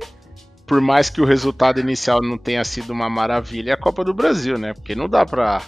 por mais que o resultado inicial não tenha sido uma maravilha, é a Copa do Brasil, né? Porque não dá pra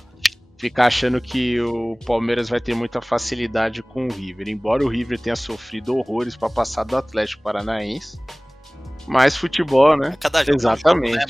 ficar achando que o Palmeiras vai ter muita facilidade com o River. Embora o River tenha sofrido horrores pra passar do Atlético Paranaense. Mas futebol, né? Cada jogo é jogo, Exatamente. né?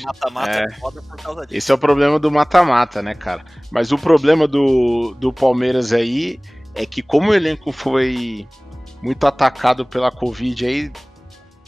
É. é foda por causa disso. Esse é o problema do mata-mata, né, cara? Mas o problema do, do Palmeiras aí é que como o elenco foi muito atacado pela Covid aí,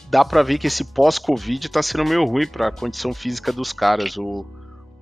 dá pra ver que esse pós-Covid tá sendo meio ruim pra condição física dos caras. O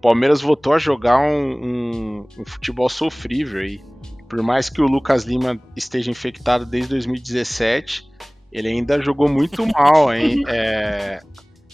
Palmeiras voltou a jogar um, um- um futebol sofrível aí. Por mais que o Lucas Lima esteja infectado desde 2017, ele ainda jogou muito mal, hein? É,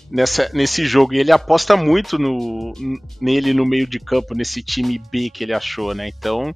nessa, nesse jogo. E ele aposta muito no, nele no meio de campo, nesse time B que ele achou, né? Então,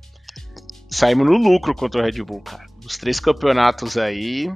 saímos no lucro contra o Red Bull, cara. Dos três campeonatos aí,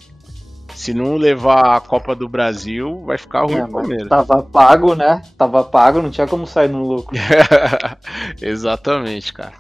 se não levar a Copa do Brasil, vai ficar ruim É, mas Palmeiras. tava pago, né? Tava pago, não tinha como sair no lucro. Exatamente, cara.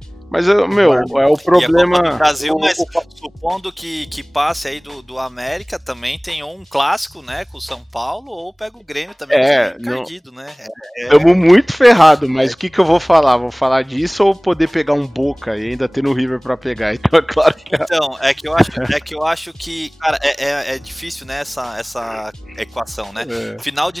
Mas, eu- meu, é o problema. do Brasil, mas supondo que, que passe aí do, do América, também tem ou um clássico, né, com o São Paulo, ou pega o Grêmio também, É, não- encardido, né? É, Tamo muito ferrado, mas o que, que eu vou falar? Vou falar disso ou poder pegar um Boca e ainda ter no River pra pegar? Então é claro que Então, é que eu acho, é que, eu acho que cara, é, é, é difícil, né, essa, essa equação, né? É. Final de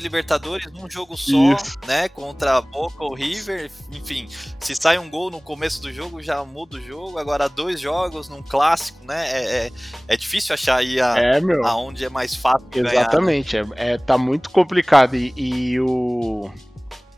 Libertadores, num jogo só, Isso. né, contra Boca ou River, enfim, se sai um gol no começo do jogo, já muda o jogo, agora dois jogos num clássico, né, é, é, é difícil achar aí a, É, meu. aonde é mais fácil de ganhar, né? Exatamente, é, é- tá muito complicado. E, e o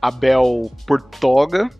Abel Portoga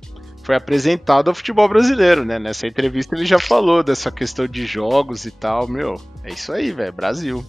foi apresentado ao futebol brasileiro, né? Nessa entrevista ele já falou dessa questão de jogos e tal. Meu, é isso aí, velho. Brasil.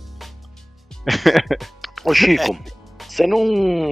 Ô Chico, você não,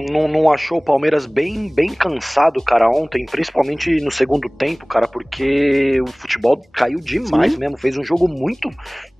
não, não achou o Palmeiras bem, bem cansado, cara, ontem, principalmente no segundo tempo, cara, porque o futebol caiu demais Sim. mesmo, fez um jogo muito,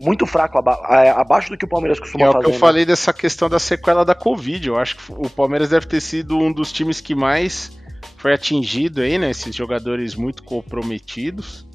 muito fraco, aba- abaixo do que o Palmeiras costuma É o fazer. que eu né? falei dessa questão da sequela da Covid. Eu acho que o Palmeiras deve ter sido um dos times que mais foi atingido aí, né? Esses jogadores muito comprometidos.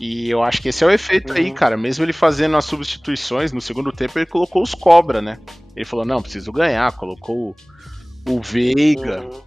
E eu acho que esse é o efeito aí, Uhum. cara. Mesmo ele fazendo as substituições, no segundo tempo ele colocou os cobra, né? Ele falou, não, preciso ganhar. Colocou o, o Veiga. Uhum.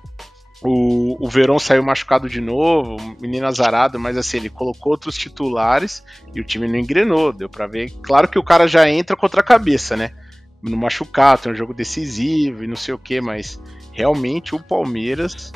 O, o Verón saiu machucado de novo, o menino azarado, mas assim, ele colocou outros titulares e o time não engrenou, deu pra ver. Claro que o cara já entra contra a cabeça, né? No machucado, tem um jogo decisivo e não sei o que, mas realmente o Palmeiras,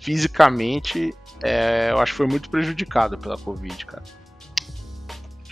fisicamente, é, eu acho que foi muito prejudicado pela Covid, cara.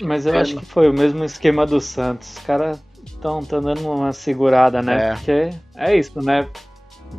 Mas eu acho que foi o mesmo esquema do Santos. Os caras estão dando uma segurada, né? É. Porque é isso, né?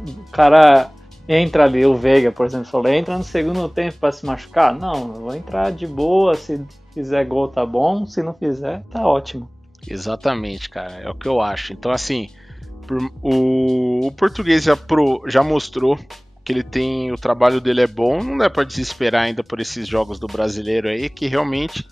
O cara entra ali, o Veiga, por exemplo, falou, entra no segundo tempo pra se machucar? Não, eu vou entrar de boa, se fizer gol tá bom, se não fizer, tá ótimo. Exatamente, cara. É o que eu acho. Então, assim, o, o português já, pro- já mostrou que ele tem. O trabalho dele é bom. Não dá pra desesperar ainda por esses jogos do brasileiro aí, que realmente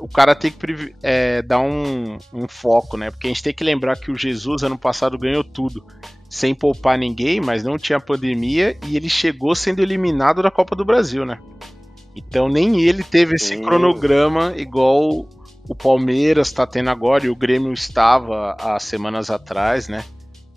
o cara tem que é, dar um, um foco, né? Porque a gente tem que lembrar que o Jesus ano passado ganhou tudo. Sem poupar ninguém, mas não tinha pandemia e ele chegou sendo eliminado da Copa do Brasil, né? Então nem ele teve esse cronograma igual o Palmeiras está tendo agora e o Grêmio estava há semanas atrás, né?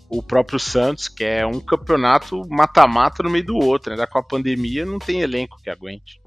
O próprio Santos, que é um campeonato mata-mata no meio do outro, né? Da com a pandemia não tem elenco que aguente.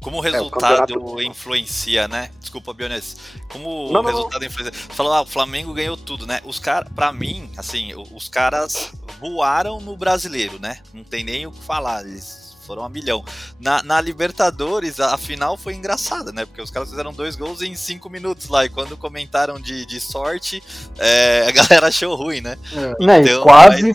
Como o o resultado campeonato- influencia, né? Desculpa, Biones. Como Não, o não, resultado influencia. Você falou, ah, o Flamengo ganhou tudo, né? Os caras, pra mim, assim, o- os caras voaram no brasileiro, né? Não tem nem o que falar. Eles foram a milhão. Na, na Libertadores, a, a final foi engraçada, né? Porque os caras fizeram dois gols em cinco minutos lá. E quando comentaram de, de sorte, é, a galera achou ruim, né? Né, e Então, quase aí-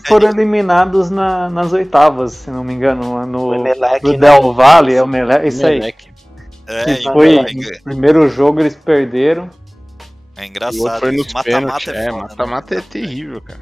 foram eliminados na- nas oitavas, se não me engano, no, O Emelec, no né? Del Valle, é o Mele, isso aí. Emelec. É, Que então, foi é, no primeiro jogo eles perderam. é engraçado. foi isso. nos Mata-mata é É, né? mata-mata é terrível, cara.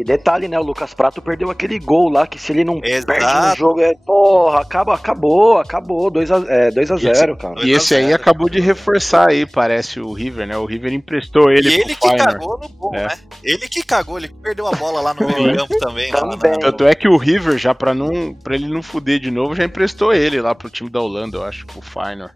E detalhe, né? O Lucas Prato perdeu aquele gol lá que se ele não Exato. perde no jogo, é. Porra, acaba, acabou, acabou. 2x0, é, 2 a 0 cara. E a esse aí acabou de reforçar aí, parece, o River, né? O River emprestou ele E pro ele que Feyenoord. cagou no gol, É. né? Ele que cagou, ele que perdeu a bola lá no meio campo também. lá, Também. né? Tanto é que o River, já pra, não, pra ele não fuder de novo, já emprestou ele lá pro time da Holanda, eu acho, pro Feyenoord.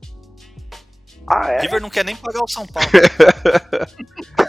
Ah, é? River não quer nem pagar o São Paulo.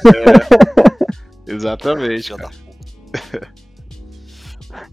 Exatamente, filho da cara.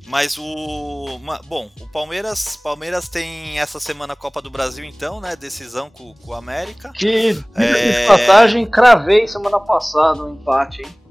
Mas o. Bom, o Palmeiras. Palmeiras tem essa semana a Copa do Brasil, então, né? Decisão com, com o América. Que É. passagem, cravei semana passada um empate, hein?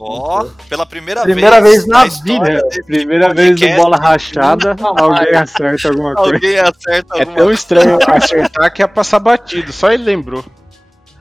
Ó, pela primeira, Primeira vez na história vida. Primeira vez podcast, bola rachada, alguém acerta alguma coisa. Alguém acerta É alguma tão estranho acertar que ia passar batido, só ele lembrou.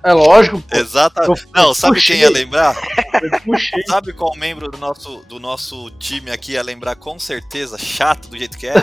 É lógico, pô. Exatamente. Eu Não, sabe puxei. quem ia lembrar? Eu puxei. Sabe qual membro do nosso, do nosso time aqui ia lembrar com certeza, chato do jeito que é?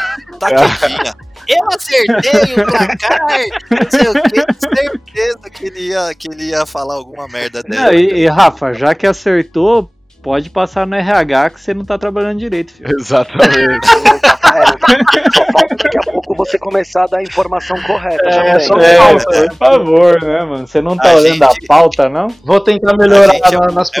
Taquedinha. Eu acertei o placar! Não sei o que, certeza que ele, ia, que ele ia falar alguma merda dela. Não, e, e, Rafa, já que acertou, pode passar no RH que você não tá trabalhando direito, filho. Exatamente. É, só falta daqui a pouco você começar a dar a informação correta. já É, só É, falta, por favor, né, mano? Você não tá A olhando gente- a pauta, não? Vou tentar melhorar gente é na- nas é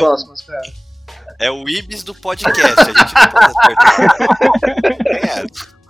próximas, cara. É o Ibis do podcast, a gente não pode acertar. Essa.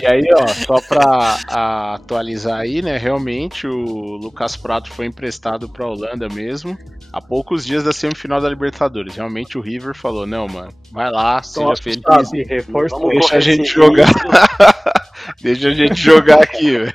E aí, ó, só pra a, atualizar aí, né? Realmente o Lucas Prato foi emprestado pra Holanda mesmo, há poucos dias da semifinal da Libertadores. Realmente o River falou: não, mano, vai lá, seja feliz. Reforçou. Vamos Deixa a gente jogar. Deixa a gente jogar aqui, velho.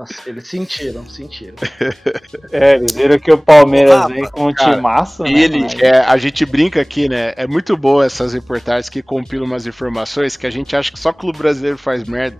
Nossa, eles sentiram, sentiram. É, eles viram que o Palmeiras Rafa, vem com um cara, timaço, né? Ele, é, a gente brinca aqui, né? É muito boa essas reportagens que compilam umas informações que a gente acha que só clube brasileiro faz merda.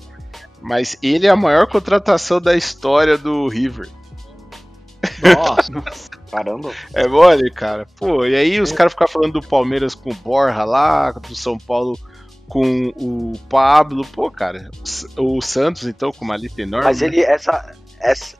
Mas ele é a maior contratação da história do River. Nossa, Caramba. É mole, cara. Pô, e aí os caras ficam falando do Palmeiras com o Borja lá, do São Paulo com o Pablo. Pô, cara, o Santos, então, com uma lista enorme. Mas né? ele, essa. essa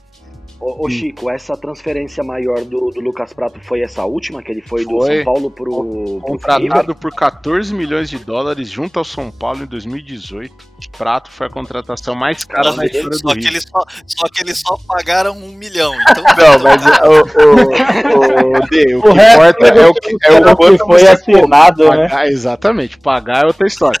ô, ô, Chico, essa transferência maior do, do Lucas Prato foi essa última, que ele foi, do Foi. São Paulo pro, pro River? Contratado por 14 milhões de dólares junto ao São Paulo em 2018. Prato foi a contratação mais cara da história do Só que, Rio. eles só, só que eles só pagaram um milhão. Então, Não, mas o, o, o, D, o que O resto importa é o que, é o o que quanto foi assinado, pagar, né? Exatamente, pagar é outra história.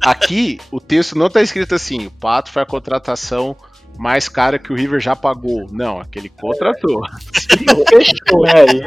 Aqui, o texto não tá escrito assim, o Pato foi a contratação mais cara que o River já pagou. Não, aquele contratou. fechou. É, e-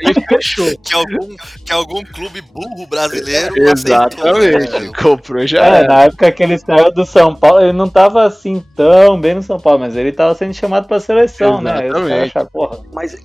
Ele fechou. que algum, que algum clube burro brasileiro Exatamente, aceitou, né? comprou já é, na época que ele saiu do São Paulo, ele não tava assim tão bem no São Paulo, mas ele tava sendo chamado pra seleção, né? Exatamente. acharam, porra, Mas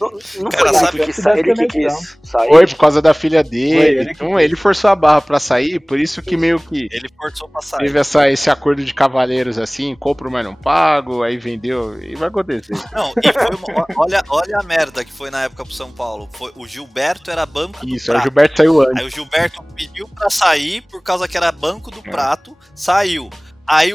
não, não Cara, foi sabe ele que, que sa- ele que quis sair. Foi por causa da filha Foi dele. ele que então ele forçou a barra pra sair, por isso que meio que Ele forçou pra sair. teve essa, esse acordo de cavaleiros assim, compro, mas não pago, aí vendeu, e vai acontecer. Não, e foi uma- olha, olha a merda que foi na época pro São Paulo. Foi, o Gilberto era banco do Isso, aí o prato. Gilberto saiu antes. Aí o Gilberto pediu pra sair por causa que era banco É. do prato, saiu. Aí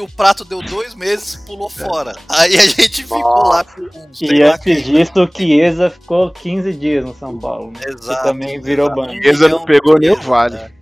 o prato deu dois meses pulou fora. Aí a gente ficou lá com um, sei E lá antes disso, o Chiesa ficou 15 dias no São Paulo. Né? Exato, Que também virou exato. banco. Chiesa não pegou nem o vale. né?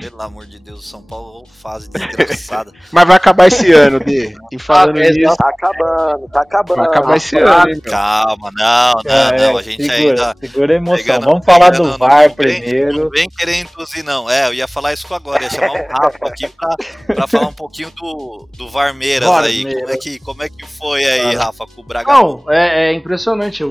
Pelo amor de Deus, São Paulo ô, fase desgraçada. Mas vai acabar esse ano, D. E falando Ah, é, nisso, Tá acabando, tá acabando. vai acabar esse ano, hein? Calma, não, não, É, não. A gente segura, ainda. segura a emoção. pegando- Vamos falar pegando do VAR primeiro. Não vem querer induzir, não. É, eu ia falar isso agora. Ia chamar o Rafa aqui pra, pra falar um pouquinho do, do Varmeiras aí. Varmeiras. Como é, que, como é que foi aí, Rafa, com o Bragantino? Não, é, é impressionante. O,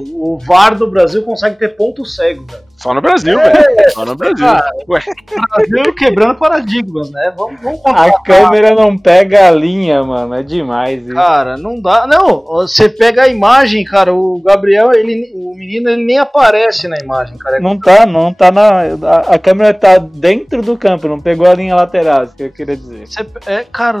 o VAR do Brasil consegue ter ponto cego, velho. Só no Brasil, velho. Só no Brasil. cara. Ué, O Brasil que quebrando paradigmas, né? Vamos, vamos A contratar. câmera não pega a linha, mano. É demais isso. Cara, não dá. Não, você pega a imagem, cara. O Gabriel, ele, o menino, ele nem aparece na imagem, cara. Não tá, não tá na. A, a câmera tá dentro do campo, não pegou a linha lateral, isso que eu queria dizer. Você- é, cara,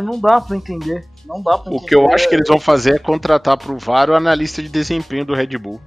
não dá pra entender. Não dá pra O entender. que eu acho que eles vão fazer é contratar pro VAR o analista de desempenho do Red Bull.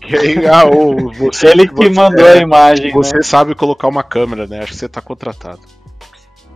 Que aí, ah, ô, você, Ele que você- mandou é, a imagem. Você né? sabe colocar uma câmera, né? Acho que você tá contratado.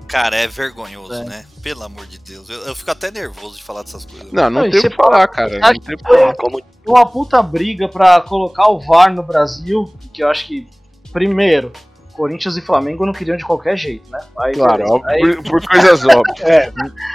Cara, é vergonhoso, É. né? Pelo amor de Deus. Eu, eu fico até nervoso de falar dessas coisas. Não, não Não, tem o que falar, cara. Não tem Ah, como uma puta briga pra colocar o VAR no Brasil, que eu acho que, primeiro, Corinthians e Flamengo não queriam de qualquer jeito, né? Aí, Claro, Aí- por, por coisas óbvias. É,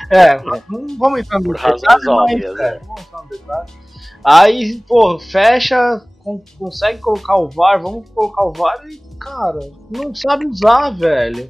é, não vamos entrar no detalhe, razões mas, óbvias, é, né? vamos entrar no detalhe. Aí, pô, fecha, consegue colocar o VAR, vamos colocar o VAR e, cara, não sabe usar, velho.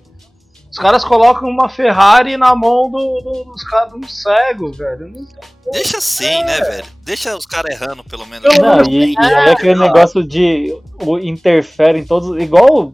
Os caras colocam uma Ferrari na mão do, do- dos caras de um cego, velho. Não- Deixa assim, né, velho? Deixa os caras errando, pelo menos. Não, e, e aí aquele negócio de o, interfere em todos. Igual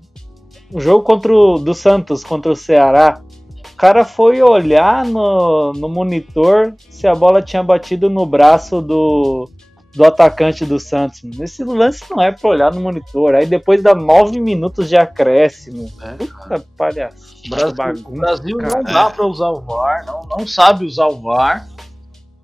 o jogo contra o, do Santos contra o Ceará. O cara foi olhar no, no monitor se a bola tinha batido no braço do, do atacante do Santos. Esse lance não é pra olhar no monitor. Aí depois dá nove minutos de acréscimo. Puta palhaço. Brasil, bagunça, o Brasil cara. não dá pra usar o VAR, não, não sabe usar o VAR.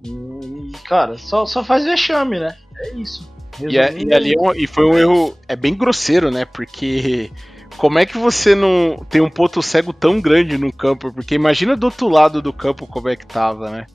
E, cara, só, só faz vexame, né? É isso. E, é- e ali é um- e foi um erro. É bem grosseiro, né? Porque. Como é que você não tem um ponto cego tão grande no campo? Porque imagina do outro lado do campo como é que tava, né?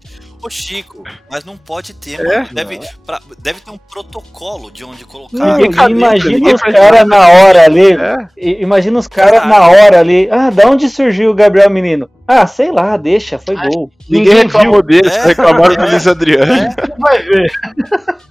Ô, Chico, mas não pode ter, É? mano. Deve, pra- deve ter um protocolo de onde colocar. Não, imagina os caras na hora ali. É. Imagina os caras Caralho. na hora ali. Ah, da onde surgiu o Gabriel Menino? Ah, sei lá, deixa, foi gol. Ninguém, Ninguém reclamou dele, É. reclamaram do Luiz Adriano. Você vai ver.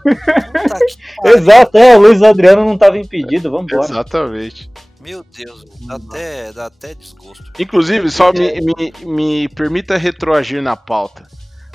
Exato, é, o Luiz Adriano não tava impedido, vambora. Exatamente. Meu Deus, dá até, dá até desgosto. Inclusive, só me, me, me permita retroagir na pauta.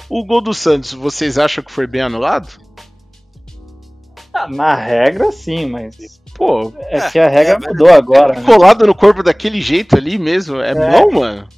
O gol do Santos, vocês acham que foi bem anulado? Ah, Na regra, sim, mas Pô, é É, que a regra é mudou agora. né? colado no corpo daquele jeito ali mesmo, é, bom, mano.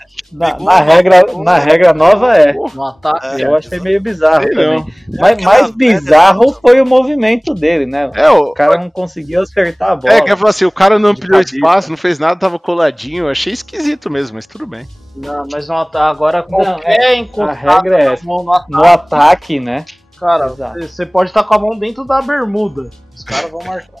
Na, pegou, na regra, na regra nova é. No ataque. É, Eu achei meio bizarro Sei também. não. Mas mais bizarro foi o movimento dele, né? É, o, O cara não conseguiu acertar a bola. é que eu assim, o cara não ampliou cabeça. espaço, não fez nada, tava coladinho. Eu achei esquisito mesmo, mas tudo bem. Não, mas no ataque, agora qualquer a encostado regra é no ataque, No ataque, né? cara, você pode estar com a mão dentro da bermuda. Os caras vão marcar.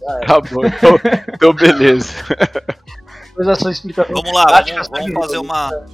Tá bom, então, então beleza. Depois essa explicação. Vamos lá, vamos, vamos fazer isso. uma.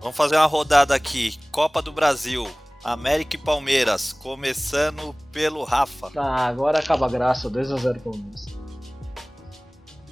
Vamos fazer uma rodada aqui. Copa do Brasil. América e Palmeiras. Começando pelo Rafa. Ah, agora acaba a graça, 2x0 Palmeiras.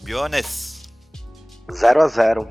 Biones. 0x0.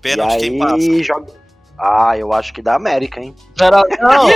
Pênalti e quem passa. aí joga. Ah, eu acho que da América, hein? 0x0. Não,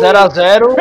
0x0.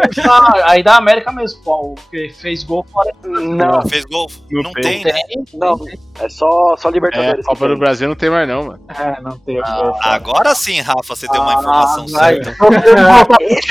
Aí da América mesmo, pô, porque fez gol fora. Não, Fez gol? Não Não, tem. tem, né? não. É só, só É, Libertadores. que Copa do Brasil não tem mais não, mano. É, não tem. Agora sim, Rafa, você deu uma informação vai. certa.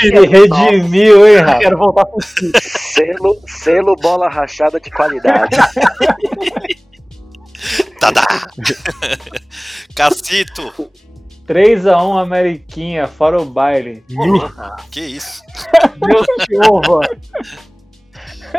Ele redimiu, hein, Rafa? Quero voltar pro Selo, selo bola rachada de qualidade. Tadá! Cacito! 3x1 Ameriquinha, fora o baile. Que isso? Deus te ouva.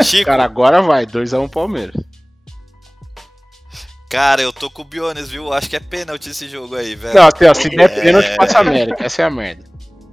Chico, Cara, agora vai, 2x1 Palmeiras. cara, eu tô com o Biones, viu? Acho que é pênalti esse jogo aí, velho. Não, assim, ó, se der É. pênalti, passa a América. Essa é a merda.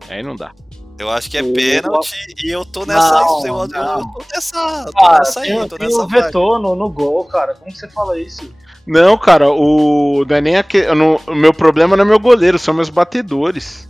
Aí não dá. Eu acho que é pênalti e eu tô nessa. Não, eu, eu não. tô nessa. Tô Cara, nessa aí, tem, tô tem nessa o vibe. vetor no, no gol, cara. Como que você fala isso? Não, cara, o. Não é nem aquele. não- O meu problema não é meu goleiro, são meus batedores.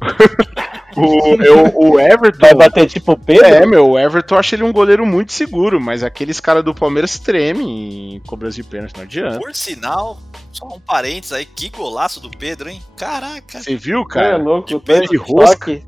o, eu, o Everton. Vai bater tipo o Pedro? É, meu, o Everton eu acho ele um goleiro muito seguro, mas aqueles caras do Palmeiras tremem em cobrança de pênalti, não adianta. Por sinal, só um parênteses aí, que golaço do Pedro, hein? Caraca! Você viu, é cara? louco, de dois de rosca.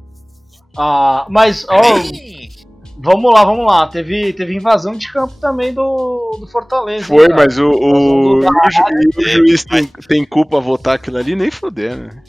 Ah, mas, ó, Bem, vamos lá, vamos lá. Teve, teve invasão de campo também do, do Fortaleza. Foi, cara? mas o, o, o, ju- o juiz tem, tem culpa a votar aquilo ali, nem fuder, né?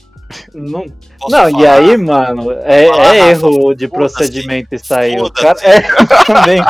Não, posso não e aí, mano, é, é erro de procedimento isso aí. O cara, é, também.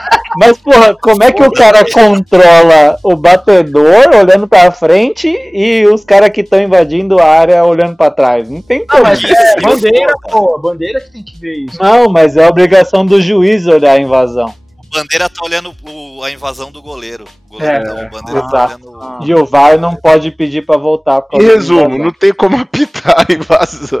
Mas, porra, como é que o cara controla o batedor olhando pra frente e os caras que estão invadindo a área olhando pra trás? Não tem Ah, como. mas é bandeira, pô. A bandeira que tem que ver isso. Não, mas é obrigação do juiz olhar a invasão. O Bandeira tá olhando o- a invasão do goleiro. O goleiro É, não, o Bandeira tá exato. olhando. E o VAR não pode pedir pra voltar. da resumo, invasão. não tem como apitar a invasão.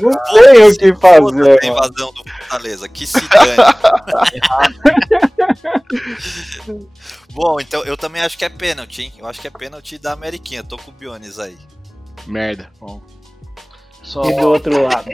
Não tem o que fazer. A invasão do Fortaleza. Que se dane. Bom, então eu também acho que é pênalti, hein? Eu acho que é pênalti da Ameriquinha. Tô com o Bionis aí. Merda. Bom. Só... E do outro lado.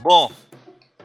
Bom,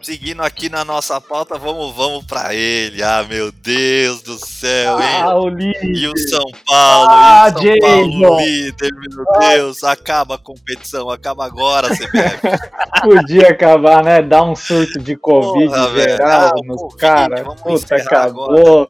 seguindo aqui na nossa pauta, vamos, vamos pra ele. Ah, meu Deus do céu, hein? Ah, o líder. E o São Paulo, Ah, e o São Paulo Jason. líder, meu Deus, acaba a competição, acaba agora, CBF. Podia acabar, né? Dar um surto de Covid Porra, velho. geral Ah, nos Covid, vamos Puta, acabou.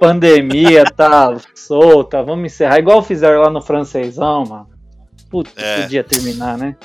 Pandemia tá solta. Vamos encerrar. Igual fizeram lá no francesão, mano. Puta, É. podia terminar, né?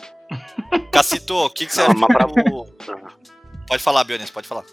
Cacito, o que, que você acha. Pode falar, Bionis, pode falar.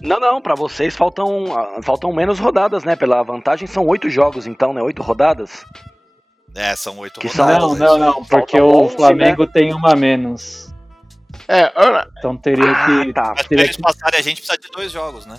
Não, não, pra vocês faltam, ah, faltam menos rodadas, né? Pela vantagem são oito jogos, então, né? Oito rodadas. É, são oito Que rodadas. Não, né? não, não. Porque Falta o 11, Flamengo tem uma menos. É, olha, Então teria que. tá. Mas pra teria eles que passarem, a gente precisa de dois jogos, né?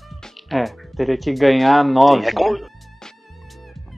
é, teria que ganhar nove. É con-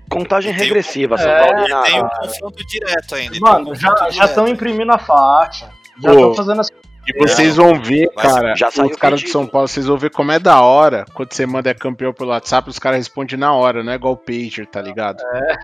Contagem E regressiva, São É, Paulo. E na- tem um confronto direto ainda. um Mano, confronto já já estão imprimindo a faixa. Já estão fazendo as. E vocês vão ver, Mas cara, já os caras de. São Paulo, vocês vão ver como é da hora quando você manda é campeão pelo WhatsApp, os caras respondem na hora, não é igual o Pager, tá ligado? É.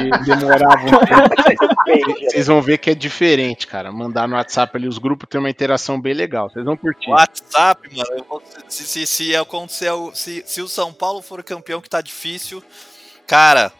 Que demorava um tempo. Vocês vão ver que é diferente, cara. Mandar no WhatsApp ali, os grupos tem uma interação bem legal. Vocês vão curtir. WhatsApp, mano, eu vou- se, se, se acontecer, o- se, se o São Paulo for campeão, que tá difícil, cara,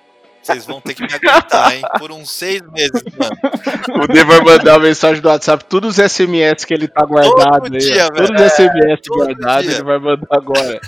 vocês vão ter que me aguentar, hein? Por uns seis meses, mano. O D vai mandar uma mensagem do WhatsApp, todos os SMS que ele tá guardado Todo aí. dia. Todos os SMS todo guardados, ele vai mandar agora.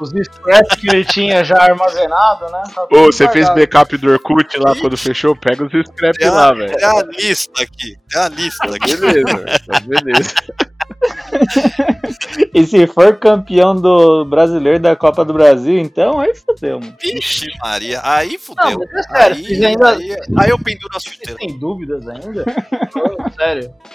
Os scraps que ele tinha já armazenado, né? Tá Ô, você fez backup do Orkut lá quando fechou? Pega os scraps lá, velho. tem a lista aqui, tem a lista aqui. Beleza, tá beleza. E se for campeão do brasileiro da Copa do Brasil, então aí fodeu, mano. Vixe, Maria, aí fudeu. Não, mas é sério, aí, ainda- aí, aí eu penduro as Vocês chuteiras. têm dúvidas ainda? Ô, Sério.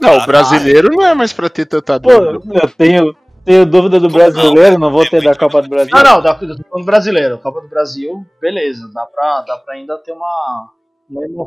Não, o brasileiro não é mais pra ter tanta Pô, dúvida. eu tenho, tenho dúvida do Não, brasileiro, não vou tem ter da Copa do Brasil. Não, não, da, do do brasileiro. Copa do Brasil, beleza. Dá pra, dá pra ainda ter uma.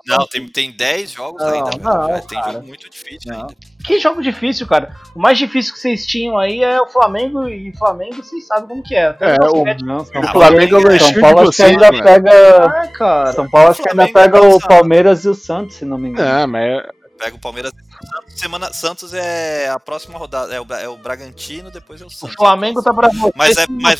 Não, tem, tem 10 jogos Não, ainda, não, É, tem cara. jogo muito difícil Não. ainda. Que jogo difícil, cara. O mais difícil que vocês tinham aí é o Flamengo e Flamengo, vocês sabem como que é. Até É, o o- Não, São Ah, Paulo, Flamengo é o São merchan de Paulo acho que ainda mano. pega. Ah, cara. São Paulo acho que ainda é pega o. Palmeiras e o Santos, se não me engano. Não, mas é- Pega o Palmeiras. Santos, semana, Santos é a próxima rodada. É o, é o Bragantino, depois é o O Santos. Flamengo tá pra vocês. Mas, é, mas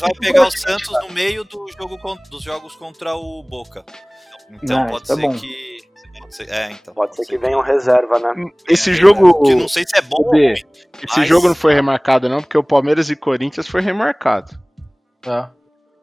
vai pegar o Santos no meio do jogo dos jogos contra o Boca. Então Ah, pode é ser bom. que. pode ser- é, então. Pode ser que venham reserva, né? esse É, jogo. Que não sei se é bom ou ruim. Esse Mas- jogo não foi remarcado, não, porque o Palmeiras e Corinthians foi remarcado. Tá.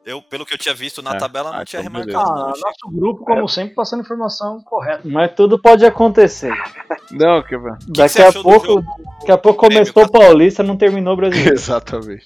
Eu, pelo que eu tinha visto na É. tabela, não Ah, tinha então remarcado. Ah, não, nosso grupo, como sempre, passando informação correta. Mas tudo pode acontecer. Não, que. Daqui você a pouco, daqui a pouco começou o Paulista, não terminou o brasileiro. Exatamente.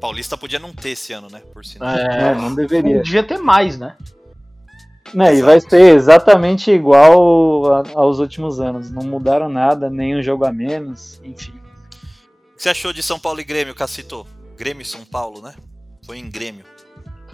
Paulista podia não ter esse ano, né? Por sinal. É, não deveria. Devia ter mais, né? Né, e vai ser exatamente igual a- aos últimos anos. Não mudaram nada, nem um jogo a menos, enfim. O que você achou de São Paulo e Grêmio, Cacito? Grêmio e São Paulo, né? Foi em Grêmio.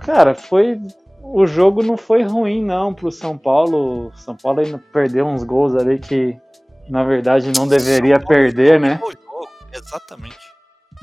Cara, foi. O jogo não foi ruim, não, pro São Paulo. O São Paulo ainda perdeu uns gols ali que, na verdade, não deveria perder, né? Exatamente.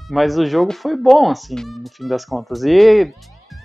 Mas o jogo foi bom, assim, no fim das contas. E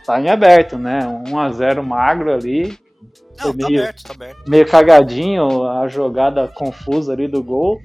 tá em aberto, né? 1x0 magro ali. Não, Foi tá meio- aberto, tá aberto. meio cagadinho a jogada confusa ali do gol.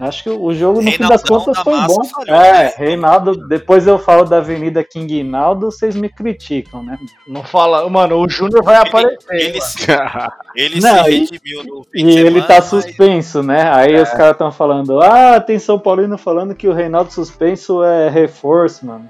Acho que o jogo, no fim das Reinaldão contas, da foi bom. falhou, é, né? Reinaldo, depois eu falo da Avenida King Naldo, vocês me criticam, né? Não fala. Mano, o Júnior vai aparecer. Ele, se, ele Não, se e- redimiu no fim E de ele semana, tá mas- suspenso, né? Aí os caras estão falando, ah, tem São Paulino falando que o Reinaldo suspenso é reforço, mano.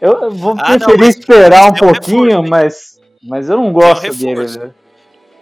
Eu, vou Ah, não, preferir mas esperar um um pouquinho, reforço, né? mas, mas eu não gosto reforço. dele, velho.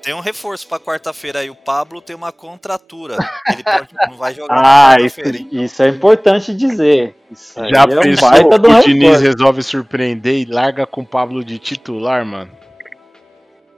Tem um reforço pra quarta-feira aí. O Pablo tem uma contratura. Ele pode- não vai jogar Ah, isso, isso é importante dizer. Isso Já é um pensou baita o Diniz reforço. resolve surpreender e larga com o Pablo de titular, mano?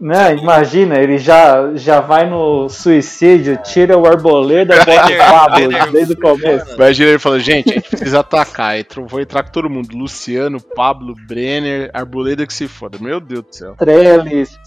Né, imagina, ele já, já vai no suicídio, tira o arboleda, bota o Pablo desde o começo. Imagina ele falando, gente, a gente precisa atacar. Entrou- vou entrar com todo mundo. Luciano, Pablo, Brenner, Arboleda que se foda. Meu Deus do céu. Trellis,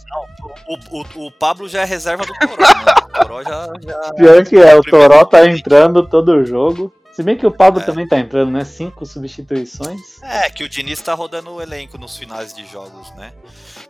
O, o, o Pablo já é reserva do Toró, né? O Toró já, já... pior que é, o Toró tá entrando todo jogo. Se bem que o Pablo É. também tá entrando, né? Cinco substituições. É, que o Diniz tá rodando o elenco nos finais de jogos, né?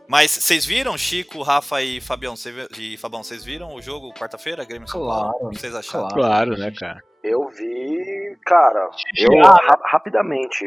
Mas vocês viram, Chico, Rafa e Fabião, cê e Fabão, vocês viram o jogo quarta-feira, Grêmio São Paulo? Claro, O que vocês acharam? Claro, né, cara? Eu vi, cara, eu ra- rapidamente,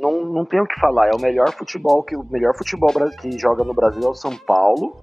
não, não tenho o que falar, é o melhor futebol que o melhor futebol que joga no Brasil é o São Paulo.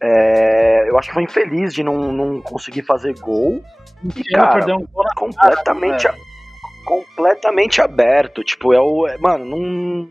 É, eu acho que foi infeliz de não, não conseguir fazer gol e cara, um gol completamente cara, a- completamente aberto, tipo, é o, é- mano, não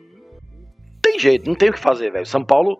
tem jeito, não tem o que fazer, velho. São Paulo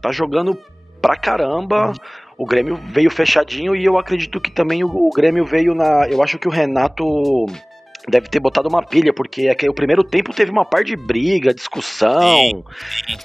tá jogando pra caramba. O Grêmio veio fechadinho e eu acredito que também o, o Grêmio veio na. Eu acho que o Renato deve ter botado uma pilha, porque é que o primeiro tempo teve uma par de briga, discussão. Sim,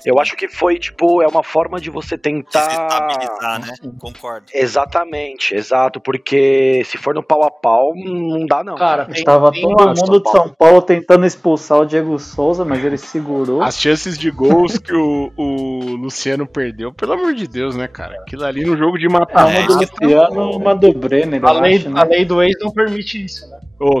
Eu acho que foi, tipo, é uma forma de você tentar. Desestabilizar, né? Concordo. Exatamente, exato, porque se for no pau a pau, não dá não. Cara, tem- Tava tem todo mundo de São Paulo tentando expulsar o Diego Souza, mas ele segurou. As chances de gols que o, o Luciano perdeu, pelo amor de Deus, né, cara? Aquilo ali no jogo de Ah, mata uma do Luciano, uma do Brenner, A lei, acho, né? a lei do ex não permite isso, né? O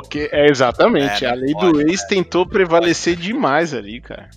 que é exatamente, É, a lei pode, do ex tentou prevalecer demais ali, cara.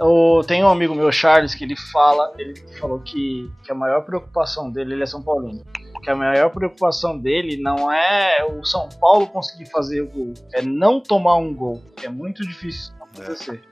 O, tem um amigo meu, Charles, que ele fala, ele falou que, que a maior preocupação dele, ele é São Paulino, que a maior preocupação dele não é o São Paulo conseguir fazer o gol, é não tomar um gol, que é muito difícil acontecer.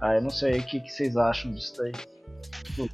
Ah, eu não sei o que, que vocês acham disso daí.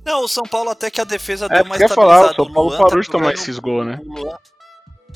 Não, o São Paulo até que a defesa É, deu quer falar, o. São Paulo Luan parou de tá tomar esses gols, né? O Luan,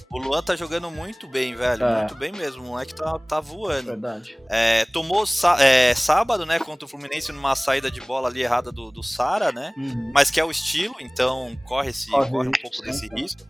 o Luan tá jogando muito bem, velho. É. Muito bem mesmo. O moleque tá, tá voando. Verdade. É, tomou é, sábado, né, contra o Fluminense numa saída de bola ali errada do, do Sara, né? Uhum. Mas que é o estilo, então corre, esse, Corre corre um risco, pouco sim, desse tá. risco.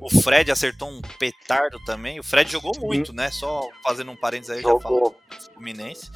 O Fred acertou um petardo também. O Fred jogou muito, né? Só fazendo um parênteses aí, já Jogou. do Fluminense.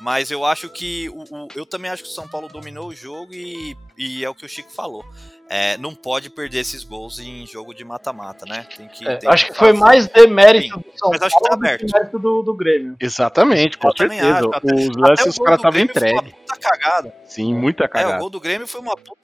Mas eu acho que. O, o- eu também acho que o São Paulo dominou o jogo e, e é o que o Chico falou. É, não pode perder esses gols em jogo de mata-mata, né? Tem que, É, tem acho que foi fazer. mais demérito Sim, do São mas acho que tá Paulo do aberto. que mérito do, do Grêmio. Exatamente, com Eu certeza. acho, até- Os lances o os caras do estavam foi entregues. puta cagada. Sim, muita É, o cagada. gol do Grêmio foi uma puta.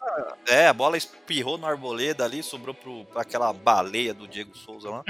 É, a bola espirrou no Arboleda ali, sobrou pro, pra aquela baleia do Diego Souza lá.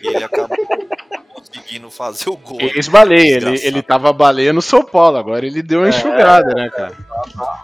e ele acabou conseguindo fazer o gol. Ele, Desgraçado. ele tava baleia no São Paulo, agora ele deu uma enxugada, né, cara?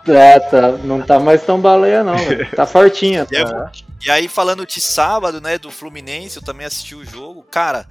É, tá, não tá mais tão baleia não, velho. Tá fortinha. E, Tá. aí- e aí, falando de sábado, né, do Fluminense, eu também assisti o jogo. Cara,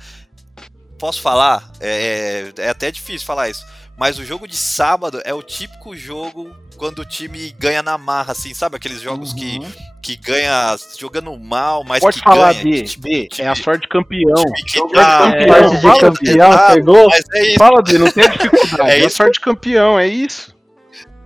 posso falar? É, é até difícil falar isso. Mas o jogo de sábado é o típico jogo quando o time ganha na marra, assim, sabe? Aqueles jogos que, que ganha jogando mal, mas Pode que falar, ganha. B, que, tipo, B, time- é a sorte de campeão. Jogo tá- de campeão. Parte de Fala, campeão, pegou? Mas é isso. Fala, B, não tem dificuldade. É É, a sorte de campeão, é isso.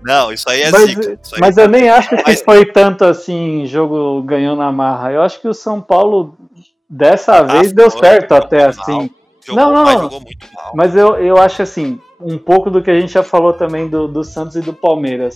Não, isso aí é Mas, zica. Aí mas eu nem acho que Mas- foi tanto assim, jogo ganhou na marra. Eu acho que o São Paulo, dessa vez, deu Ah, certo até mal. assim. Jogou, não, não, mas não. jogou muito mal. Mas eu, eu acho assim, um pouco do que a gente já falou também do, do Santos e do Palmeiras.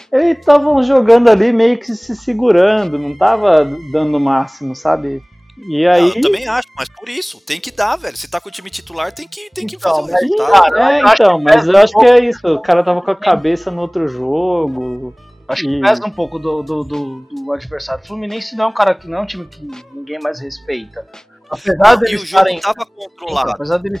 Eles estavam jogando ali meio que se segurando, não tava dando o máximo, sabe? E Não, aí. eu também acho, mas por isso, tem que dar, velho. Se tá com o time titular, tem que, tem que Então, fazer o resultado. cara, é, então, mas eu acho que é isso. O cara tava com a cabeça no outro jogo. Acho que E- pesa um pouco do, do, do, do adversário. O Fluminense não é um cara que não é um time que ninguém mais respeita. Apesar e deles o jogo estarem. tava controlado. Apesar deles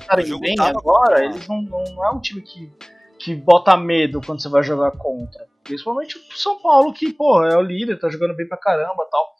estarem bem agora, eles não, não, não é um time que, que bota medo quando você vai jogar contra. Principalmente o São Paulo, que, pô, é o líder, tá jogando bem pra caramba tal.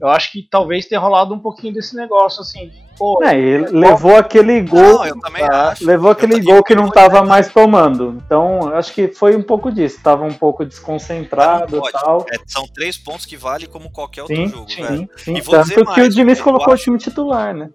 Eu acho que talvez tenha rolado um pouquinho desse negócio, assim. Pô, É, ele levou aquele gol. Não, eu também Ah, acho. Levou aquele Eu- gol que não tava mais tomando. Então, acho que foi um pouco disso. Tava um pouco desconcentrado e tal. É, são três pontos que vale como qualquer outro Sim, jogo, velho. sim, sim. E vou dizer Tanto que o mais, Diniz eu colocou acho- o time titular, né?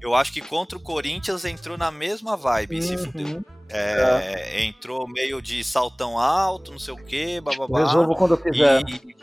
Eu acho que contra o Corinthians entrou na mesma vibe e se fudeu. Uhum. É, Entrou meio de saltão alto, não sei o que, bababá. resolvo quando eu quiser. E,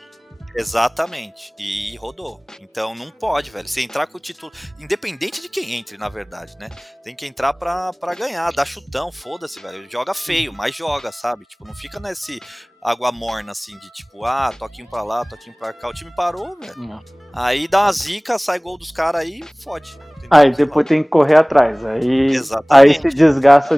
Exatamente. E rodou. Então não pode, velho. Você entrar com o título. Independente de quem entre, na verdade, né? Tem que entrar pra, pra ganhar, dar chutão, foda-se, velho. Joga feio, mas joga, sabe? Tipo, não fica nesse água morna, assim, de tipo, ah, toquinho pra lá, toquinho pra cá. O time parou, velho. Aí dá uma zica, sai gol dos caras aí, fode. Aí depois tem que correr atrás. Aí, aí se desgasta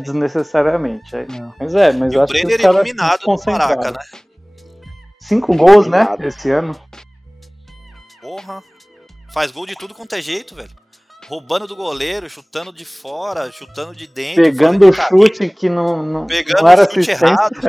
desnecessariamente. Aí- Mas é, mas E eu o acho que os Brenner iluminado se no. Maraca, né? Cinco gols, né? Iluminado. Esse ano. Porra. Faz gol de tudo quanto é jeito, velho. Roubando do goleiro, chutando de fora, chutando de dentro. Pegando o caminho, chute que não, não, Pegando não era o chute errado.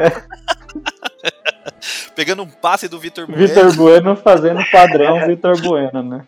Pegando um passe do Vitor Bueno. Vitor Bueno fazendo padrão Vitor Bueno, né?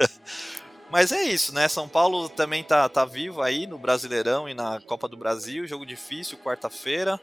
Mas é isso, né? São Paulo também tá, tá vivo aí no Brasileirão e na Copa do Brasil. Jogo difícil, quarta-feira.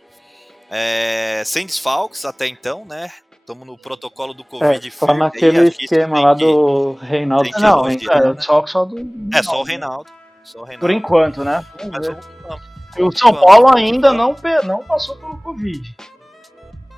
É, sem desfalques até então, né? Estamos no protocolo do É, Covid só firme naquele esquema lá do Reinaldo que Não, é, né? só, só do. É só o Reinaldo. Só o Reinaldo. Por enquanto, né? Vamos Mas ver. vamos- E o São Paulo ainda não, não passou pelo Covid.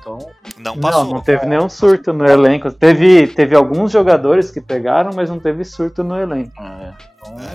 Então, Não Não, passou. não teve nenhum surto no elenco. Teve, teve alguns jogadores que pegaram, mas não teve surto no elenco.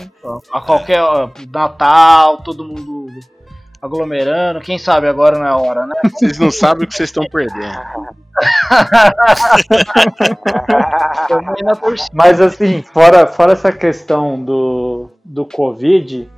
então, a qualquer Natal, todo mundo aglomerando. Quem sabe agora não é a hora, né? Vocês não sabem o que vocês estão perdendo. Mas assim, fora, fora essa questão do, do Covid,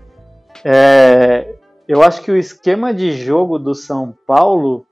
é, eu acho que o esquema de jogo do São Paulo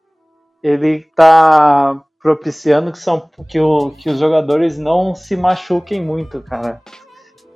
ele tá propiciando que, são, que, o, que os jogadores não se machuquem muito, cara.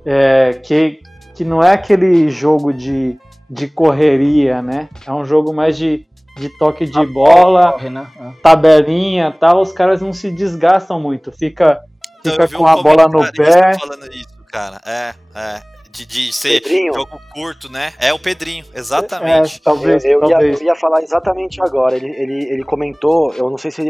É, que, que não é aquele jogo de, de correria, né? É um jogo mais de, de toque de bola, Corre, né? É. tabelinha e tal. Os caras não se desgastam muito. Fica, Então, fica com um a bola no pé. falando isso, cara. É, é. De, de ser Pedrinho? jogo curto, né? É o Pedrinho, É, exatamente. talvez, eu, eu ia, talvez. eu ia falar exatamente agora. Ele, ele, ele comentou, eu não sei se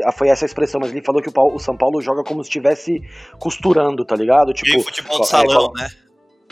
foi essa a expressão, mas ele falou que o, Paulo- o São Paulo joga como se estivesse costurando, tá ligado? Tipo, Meio futebol é, de salão, colo- né?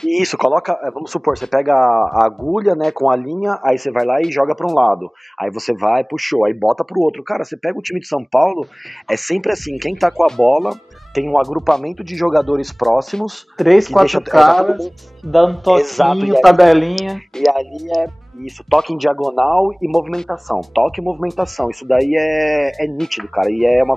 Isso, coloca, é, vamos supor, você pega a agulha, né, com a linha, aí você vai lá e joga pra um lado. Aí você vai, puxou, aí bota pro outro. Cara, você pega o time de São Paulo, é sempre assim, quem tá com a bola tem um agrupamento de jogadores próximos. Três, quatro deixa- é, caras, dando toquinho, Exato, e aí- tabelinha. E ali é isso, toque em diagonal e movimentação. Toque e movimentação. Isso daí é, é nítido, cara. E é uma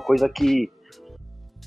coisa que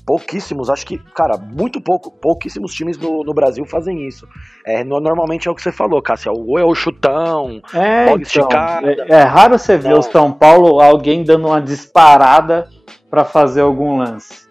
pouquíssimos, acho que, cara, muito pouco, pouquíssimos times no, no Brasil fazem isso. É, no- normalmente é o que você falou, Cássia. Ou é o chutão, É, então, esticada. é, é raro você ver Não. o São Paulo alguém dando uma disparada pra fazer algum lance.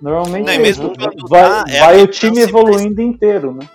Normalmente Não, é mesmo quando vai, dá, é vai o time evoluindo inteiro, né?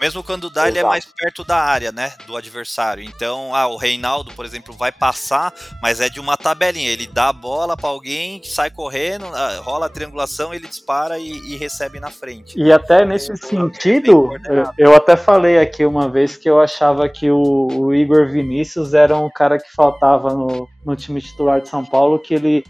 Mesmo quando dá, ele é Exato. mais perto da área, né? Do adversário. Então, ah, o Reinaldo, por exemplo, vai passar, mas é de uma tabelinha. Ele dá a bola pra alguém, sai correndo, ah, rola a triangulação, ele dispara e, e recebe na frente. E até nesse Isso, sentido, bem coordenado. eu, eu até falei aqui uma vez que eu achava que o, o Igor Vinícius era um cara que faltava no, no time titular de São Paulo, que ele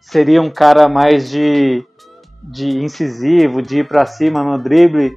seria um cara mais de, de incisivo, de ir pra cima no drible.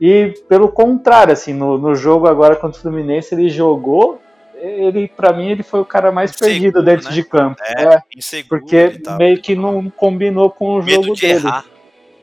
E pelo contrário, assim, no, no jogo agora contra o Fluminense, ele jogou. Ele, para mim, ele foi o cara mais Inseguro, perdido dentro né? de campo. É, É, inseguro. porque ele tava. meio que não combinou com o Medo jogo de dele. errar.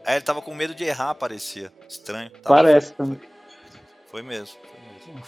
É, ele tava com medo de errar, parecia. Estranho. Tava- Parece também. Foi mesmo, foi mesmo.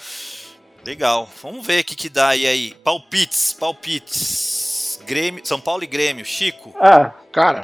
Legal. Vamos ver o que, que dá aí, aí. Palpites, palpites. Grêmio, São Paulo e Grêmio. Chico. Ah, Cara,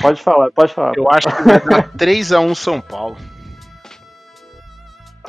pode falar, pode falar. eu acho que vai dar 3x1 São Paulo.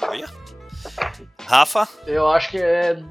Olha. Rafa. Eu acho que é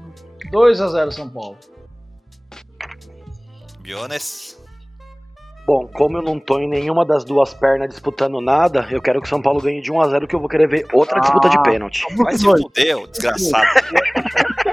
2x0 São Paulo. Biones. Bom, como eu não tô em nenhuma das duas pernas disputando nada, eu quero que o São Paulo ganhe de 1 a 0 que eu vou querer ver outra disputa de pênalti. Vai se fuder, desgraçado.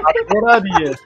Adoraria.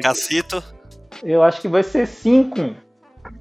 Cacito. Eu acho que vai ser 5.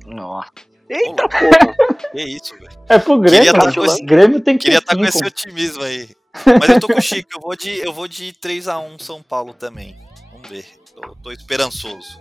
Nossa. Eita porra! Que isso, velho. É pro Grêmio. Queria tá né? com esse- Grêmio tem que Queria estar com esse 5. otimismo aí. Mas eu tô com o Chico, eu vou de, eu vou de 3x1 São Paulo também. Vamos ver. Tô, tô esperançoso.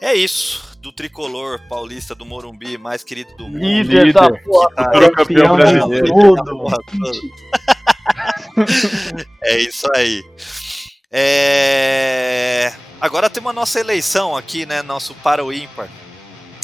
É isso. Do tricolor paulista do Morumbi, mais querido do mundo. Líder, Líder. da porra. Tá Campeão Campeão de brasileiro. É isso aí. É... Agora temos a nossa eleição aqui, né? Nosso para o ímpar.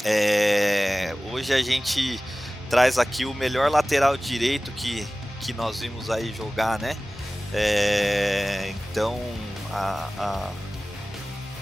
É, hoje a gente traz aqui o melhor lateral direito que, que nós vimos aí jogar, né? É, então, a, a-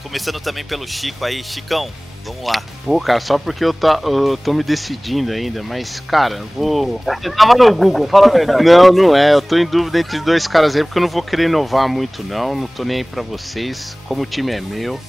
começando também pelo Chico aí, Chicão, vamos lá. Pô, cara, só porque eu, tá, eu tô me decidindo ainda, mas, cara, eu vou. Você tava no Google, fala a verdade. Não, não é. Eu tô em dúvida entre dois caras aí, porque eu não vou querer inovar muito, não. Não tô nem aí pra vocês. Como o time é meu.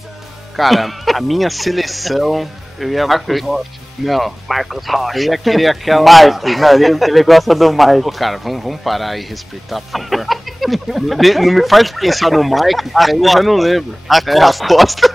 Cara, a minha seleção. Eu ia. Marcos eu- Rocha. não, Marcos eu Rocha. ia querer aquela. Mike, não, ele, ele gosta do Mike. Pô, cara, vamos, vamos parar e respeitar, por favor. não, não me faz pensar no Mike, aí eu já não lembro. A É, a Costa.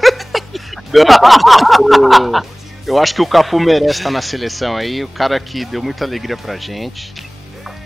Não, o- eu acho que o Cafu merece estar na seleção aí. O cara que deu muita alegria pra gente.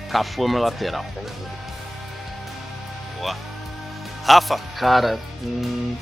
Cafu é meu lateral. Boa. Rafa, Cara, hum,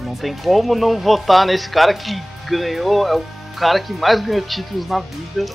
não tem como não votar nesse cara que ganhou, é o cara que mais ganhou títulos na vida.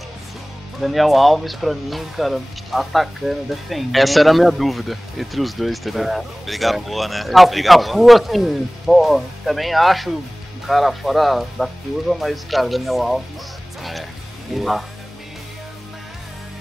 Daniel Alves, pra mim, cara, atacando, defendendo. Essa era a minha dúvida entre os dois, entendeu? briga boa, né? Ah, o briga boa. Cafu, assim, pô, também acho um cara fora da curva, mas, cara, Daniel Alves. É. não dá.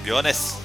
Biones,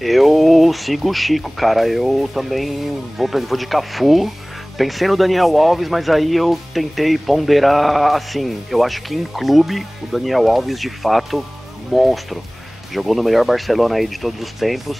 Eu sigo o Chico, cara. Eu também vou, vou de Cafu. Pensei no Daniel Alves, mas aí eu tentei ponderar assim. Eu acho que em clube, o Daniel Alves de fato, monstro. Jogou no melhor Barcelona aí de todos os tempos.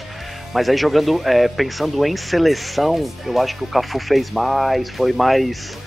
Mas aí jogando, é, pensando em seleção, eu acho que o Cafu fez mais, foi mais.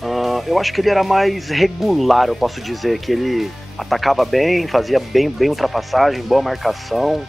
ah, eu acho que ele era mais regular, eu posso dizer, que ele atacava bem, fazia bem, bem ultrapassagem, boa marcação.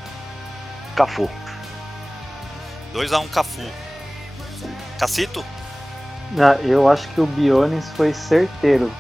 Cafu. 2x1 Cafu. Cacito? Ah, eu acho que o Bionis foi certeiro.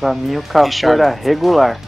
Pra mim o Cafu Richard. era regular.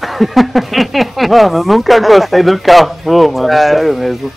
mano, eu nunca gostei do Cafu, mano. É. Sério mesmo.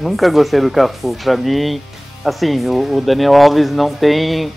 Nunca gostei do Cafu. Pra mim, assim, o, o Daniel Alves não tem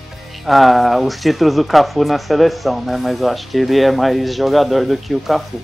ah, os títulos do Cafu na seleção, né? Mas eu acho que ele é mais jogador do que o Cafu.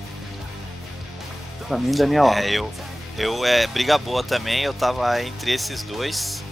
Pra mim, Daniel Alves. É, eu, eu é briga boa também, eu tava entre esses dois.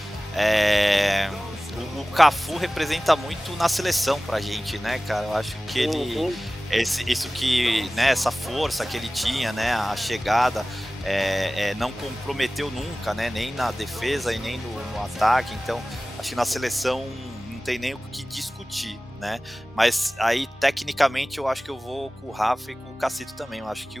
É, o, o Cafu representa muito na seleção pra gente, né, cara? Eu acho que ele. Esse, isso que, né, essa força que ele tinha, né, a chegada, é, é, não comprometeu nunca, né, nem na defesa e nem no, no ataque. Então, acho que na seleção não tem nem o que discutir, né? Mas aí, tecnicamente, eu acho que eu vou com o Rafa e com o Cacito também. Eu acho que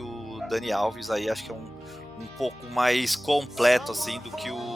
o Dani Alves aí acho que é um, um pouco mais completo assim do que o do que o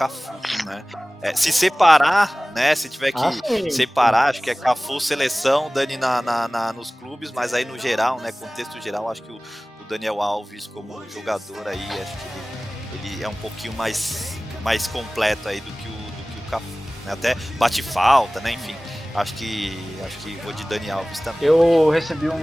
Cafu, né? É, se separar, né? Se tiver que Ah, separar, acho que é Cafu seleção, Dani na, na- na- nos clubes, mas aí no geral, né? Contexto geral, acho que o, o Daniel Alves como jogador aí, acho que ele, ele é um pouquinho mais mais completo aí do que o do que o Cafu, né? Até bate falta, né? Enfim, acho que acho que vou de Dani Alves também. Eu recebi um,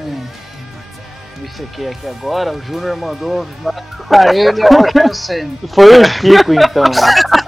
um ICQ aqui agora, o Júnior mandou pra ele a Rogério Senna. Foi o Chico, então.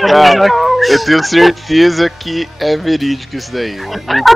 Cara, eu tenho certeza que é verídico isso daí. O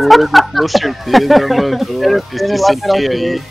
Gordo com certeza mandou esse CQ aí.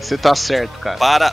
Você tá certo, cara. Para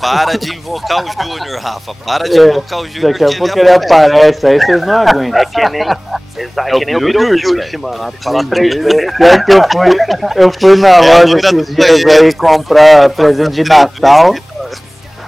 para de invocar o Júnior, Rafa. Para de É, invocar o Júnior Daqui a que pouco ele aparece. aparece, aí vocês não aguentam. É que nem, é É o que nem o Beetlejuice, mano. Falar três vezes. Pior que eu fui, eu fui na É loja esses dias aí comprar presente de Natal.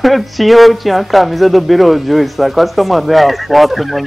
Eu tinha, eu tinha a camisa do Beetlejuice, sabe? Quase que eu mandei uma foto, mano.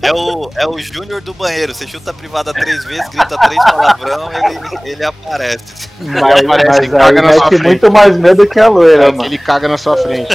É o, é o Júnior do banheiro. Você chuta a privada três vezes, grita três palavrão, ele, ele aparece. Mas, aparece, mas caga aí na sua mete frente. muito mais medo que a loira, É, mano. ele caga na sua frente.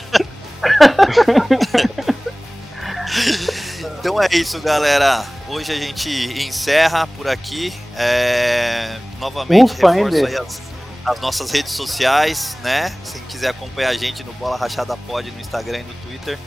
Então é isso, galera. Hoje a gente encerra por aqui. É, novamente, Ufa, reforço ainda. aí as, as nossas redes sociais, né? Se quiser acompanhar a gente no Bola Rachada Pod no Instagram e no Twitter,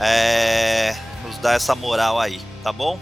é, nos dá essa moral aí, tá bom?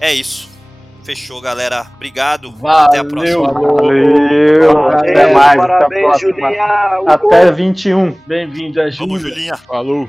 É isso. Fechou, galera. Obrigado. Até a próxima. Valeu, até mais, até a Parabéns, próxima. Julinha. Até 21. Bem-vindo a Vamos, Júnior. Julinha. Falou.